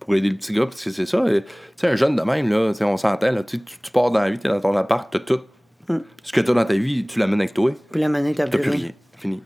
pour aider le petit gars. Parce que c'est ça. et, Tu sais, un jeune de même, là, on s'entend, là, tu, pars dans la vie, t'es dans ton appart, t'as tout. Mhm. Ce que t'as dans ta vie, tu l'amènes avec toi. Puis la manette, t'as T'as plus rien. Fini.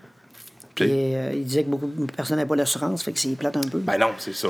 Puis euh, il disait que beaucoup de personnes n'avaient pas d'assurance, fait que c'est plate un peu. Ben non, c'est ça.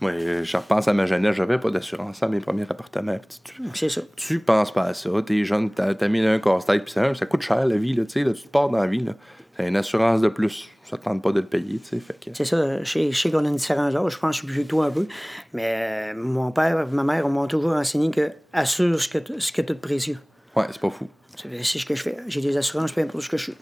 Moi, je repense à ma jeunesse, j'avais pas d'assurance à mes premiers appartements. Tu, c'est ça. tu penses pas à ça. T'es jeune, t'as t'as mis là un casse-tête, puis ça, ça coûte cher la vie, là, tu sais, là, tu te pars dans la vie, là. C'est une assurance de plus. Ça te tente pas de le payer, tu sais. Fait que... C'est ça, je sais, qu'on a une différence d'âge, je pense que je suis plus que toi un peu. Mais euh, mon père et ma mère m'ont toujours enseigné que assure ce que t- ce que tu as de précieux. Ouais, c'est pas fou. C'est c'est ce que je fais. J'ai des assurances, peu importe ce que je suis.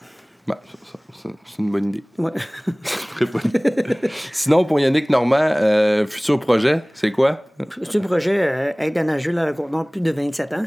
Ça- c'est une bonne idée. Ouais. Très bonne idée. Sinon, pour Yannick Normand, euh, futur projet, c'est quoi? Un projet euh, être à Nashville à la Cour-Nord plus de 27 ans.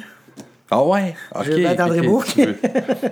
Ah ouais? Ok. Je veux battre André. Tu veux,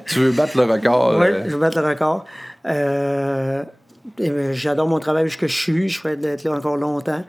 tu veux battre le record? Oui, euh, je vais battre le record. Euh, J'adore mon travail jusque je suis. Je souhaite être là encore longtemps.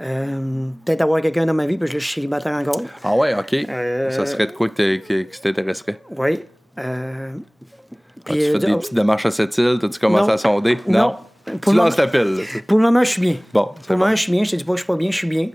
Euh, Peut-être avoir quelqu'un dans ma vie, là, je suis célibataire encore. Ah ouais, ok. Euh, Ça serait de quoi que que- t'intéresserait? Oui. Euh, As-tu puis, fait euh, des oh, petites démarches à cette île? T'as-tu commencé Non. à sonder? Non. Pour tu lances ta pile, tu. Pour le moment, je suis bien. Bon, Pour le bon. moment, je suis bien. Je te dis pas que je suis pas bien, je suis bien.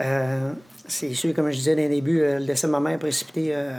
Euh, c'est sûr, comme je disais dès le début, euh, le décès de ma mère a précipité, euh,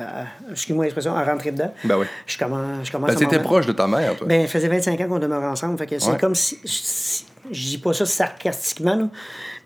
excuse-moi l'expression, à rentrer dedans. Ben oui. Je commence, je commence Ben, t'étais proche de ta mère, toi. Ben, ça faisait 25 ans qu'on demeure ensemble. Fait que c'est comme si, si- Je dis pas ça sarcastiquement, là,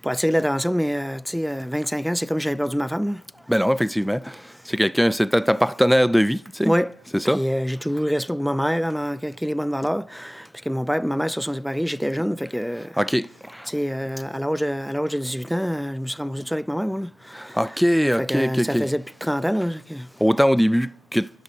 pour attirer l'attention, mais tu sais, euh, 25 ans, c'est comme si j'avais perdu ma femme. là. Ben non, effectivement. C'est quelqu'un, c'est ta, partenaire de vie, tu sais. Oui. C'est ça? Euh, j'ai toujours eu respect pour ma mère, hein, qui a les bonnes valeurs. Parce que mon père et ma mère se sont séparés, j'étais jeune. Fait que, OK. tu sais, euh, à l'âge de, à l'âge de 18 ans, euh, je me suis ramassé tout seul avec ma mère, moi. Là. OK, Fait OK, que, OK, ça faisait plus de 30 ans. Là, Autant au début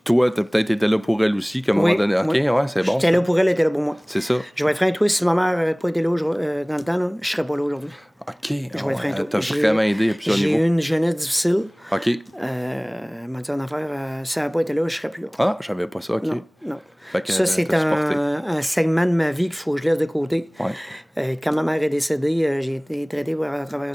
toi, t'as peut-être été là pour elle aussi, qu'à un moment Oui, donné. OK, oui. ouais, c'est bon. J'étais là pour elle, elle était là pour moi. C'est ça. Je vais être franc toi, si ma mère n'avait pas été là euh, dans le temps, là, je serais pas là aujourd'hui. OK. Je vais être franc. T'as J'ai- vraiment aidé à plusieurs J'ai niveaux. eu une jeunesse difficile. OK. Euh, elle m'a dit en affaire, euh, si elle n'avait pas été là, je serais plus là. Ah, je savais pas ça, OK. Non, non. Fait que, ça, euh, c'est un, un segment de ma vie qu'il faut que je laisse de côté. Ouais. Euh, quand ma mère est décédée, j'ai été traité par un travailleur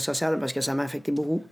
social parce que ça m'a affecté beaucoup.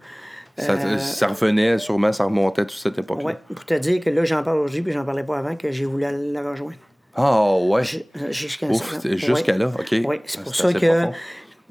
Ça, Euh, ça revenait, sûrement, ça remontait toute cette époque-là. ouais, pour te dire que là, j'en parle aujourd'hui, puis j'en parlais pas avant, que j'ai voulu la rejoindre. Ah, ouais. Jusqu'à c'était jusqu'à ouais. là, OK. Oui, c'est Ah, pour ça que. profond.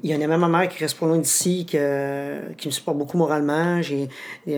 Il y en a même ma mère qui reste pas loin d'ici, que, qui me supporte beaucoup moralement. J'ai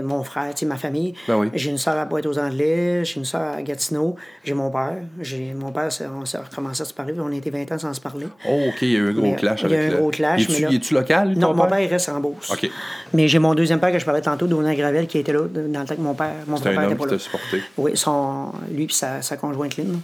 mon frère, tu sais, ma famille. Ben oui. J'ai une soeur à Pointe-aux-Anglais, j'ai une soeur à Gatineau, j'ai mon père. J'ai mon père, on s'est recommencé à se parler, on a été 20 ans sans se parler. Oh, OK, il y a eu un gros Mais, clash il y a avec un le- gros clash, Il est-tu, là- local, Non, mon père? il reste en Beauce. OK. Mais j'ai mon deuxième père que je parlais tantôt, Donald Gravel, qui était là dans le temps que mon père. Mon père était pas là. supporté. Oui, son, lui et sa, sa conjointe Lynn.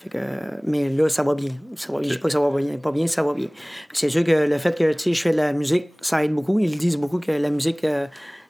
Fait que, mais là, ça va bien. Ça va, Je dis pas que ça va bien. Pas bien, ça va bien. C'est sûr que le fait que je fais de la musique, ça aide beaucoup. Ils disent beaucoup que la musique euh,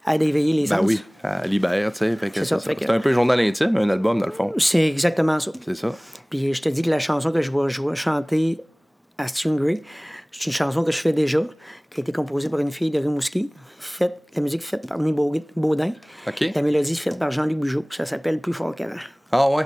aide à éveiller les Ben sens. oui, à Libère, tu sais. C'est ça, un peu journal intime, un album, dans le fond. C'est exactement ça. C'est ça. Puis je te dis que la chanson que je vais, je vais chanter à Stingray, c'est une chanson que je fais déjà, qui a été composée par une fille de Rimouski, faite, la musique faite par Baud- Baudin, la mélodie faite par Jean-Luc Bugeaud. Ça s'appelle Plus fort qu'avant. Ah, ouais.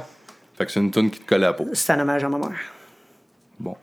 Fait que c'est une tune qui te colle à la peau. C'est un hommage à ma mère. Bon.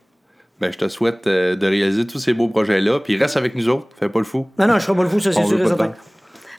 Ben, je te souhaite euh, de réaliser tous ces beaux projets-là, puis reste avec nous autres. Fais pas le fou. Non, non, je serai pas le fou, ça, c'est sûr et certain.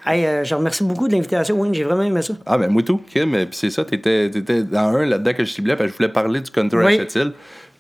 Hey, euh, je remercie beaucoup de l'invitation, Wayne. J'ai vraiment aimé ça. Ah, ben, moi tout, Kim. Puis c'est ça, t'étais, t'étais dans un là-dedans que je ciblais, parce que je voulais parler du country Oui. à cette île.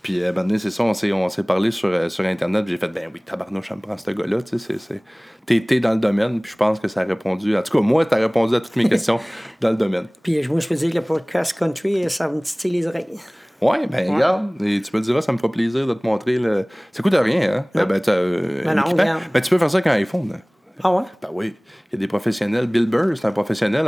Puis, euh, ben, donné, c'est ça, on s'est, on s'est parlé sur, euh, sur Internet, puis j'ai fait, ben oui, tabarnouche, ça me prend ce gars-là, tu sais, c'est. T'es, t'es dans le domaine, puis je pense que ça a répondu, en tout cas, moi, t'as répondu à toutes mes questions dans le domaine. Puis euh, moi, je peux dire que le podcast country, ça me titille les oreilles. Ouais, ben, regarde, et tu me diras, ça me fera plaisir de te montrer le. Ça coûte rien, hein? Ben, ben, euh, Ben un non, regarde. Ben, tu peux faire ça avec un iPhone. hein. Ah ouais? Ben oui, il y a des professionnels. Bill Burr, c'est un professionnel.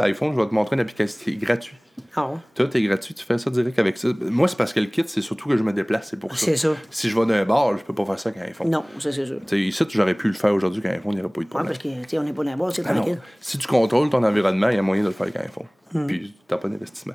iPhone, je vais te montrer une application qui est gratuite. Ah ouais? Tout est gratuit, tu fais ça direct avec ça. Moi, c'est parce que le kit, c'est surtout que je me déplace, c'est pour ça. C'est ça. Si je vais d'un bar, je peux pas faire ça avec un iPhone. Non, ça, c'est sûr. Tu sais, ici, j'aurais pu le faire aujourd'hui avec un iPhone, il n'y aurait pas eu de Ouais, problème. parce que, tu on n'est pas dans la base, c'est Ah non. tranquille. Si tu contrôles ton environnement, il y a moyen de le faire avec un iPhone. Hmm. Puis, tu n'as pas d'investissement.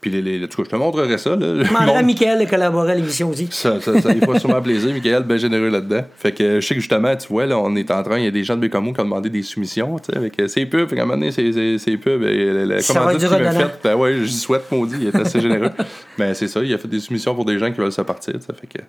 Puis les, les, en tout cas, je te montrerai ça. Là. Je demanderai à Michael de collaborer à l'émission aussi. Ça, ça, ça lui fera sûrement plaisir. Michael, bien généreux là-dedans. Fait que je sais que justement, tu vois, là, on est en train, il y a des gens de Bécamo qui ont demandé des soumissions, tu sais, avec euh, ces pubs. Fait qu'à un moment donné, ces pubs, et la, commandite qu'il m'a faite, ben ouais, je souhaite, maudit, il est assez généreux. Ben c'est ça, il a fait des soumissions pour des gens qui veulent se partir, Fait que,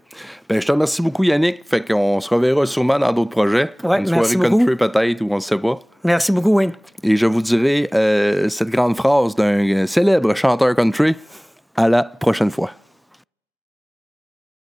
ben je te remercie beaucoup, Yannick. Fait qu'on se reverra sûrement dans d'autres projets. Ouais, Une soirée country peut-être, ou on ne sait pas. Merci beaucoup, Wayne. Et je vous dirai euh, cette grande phrase d'un célèbre chanteur country. À la prochaine fois.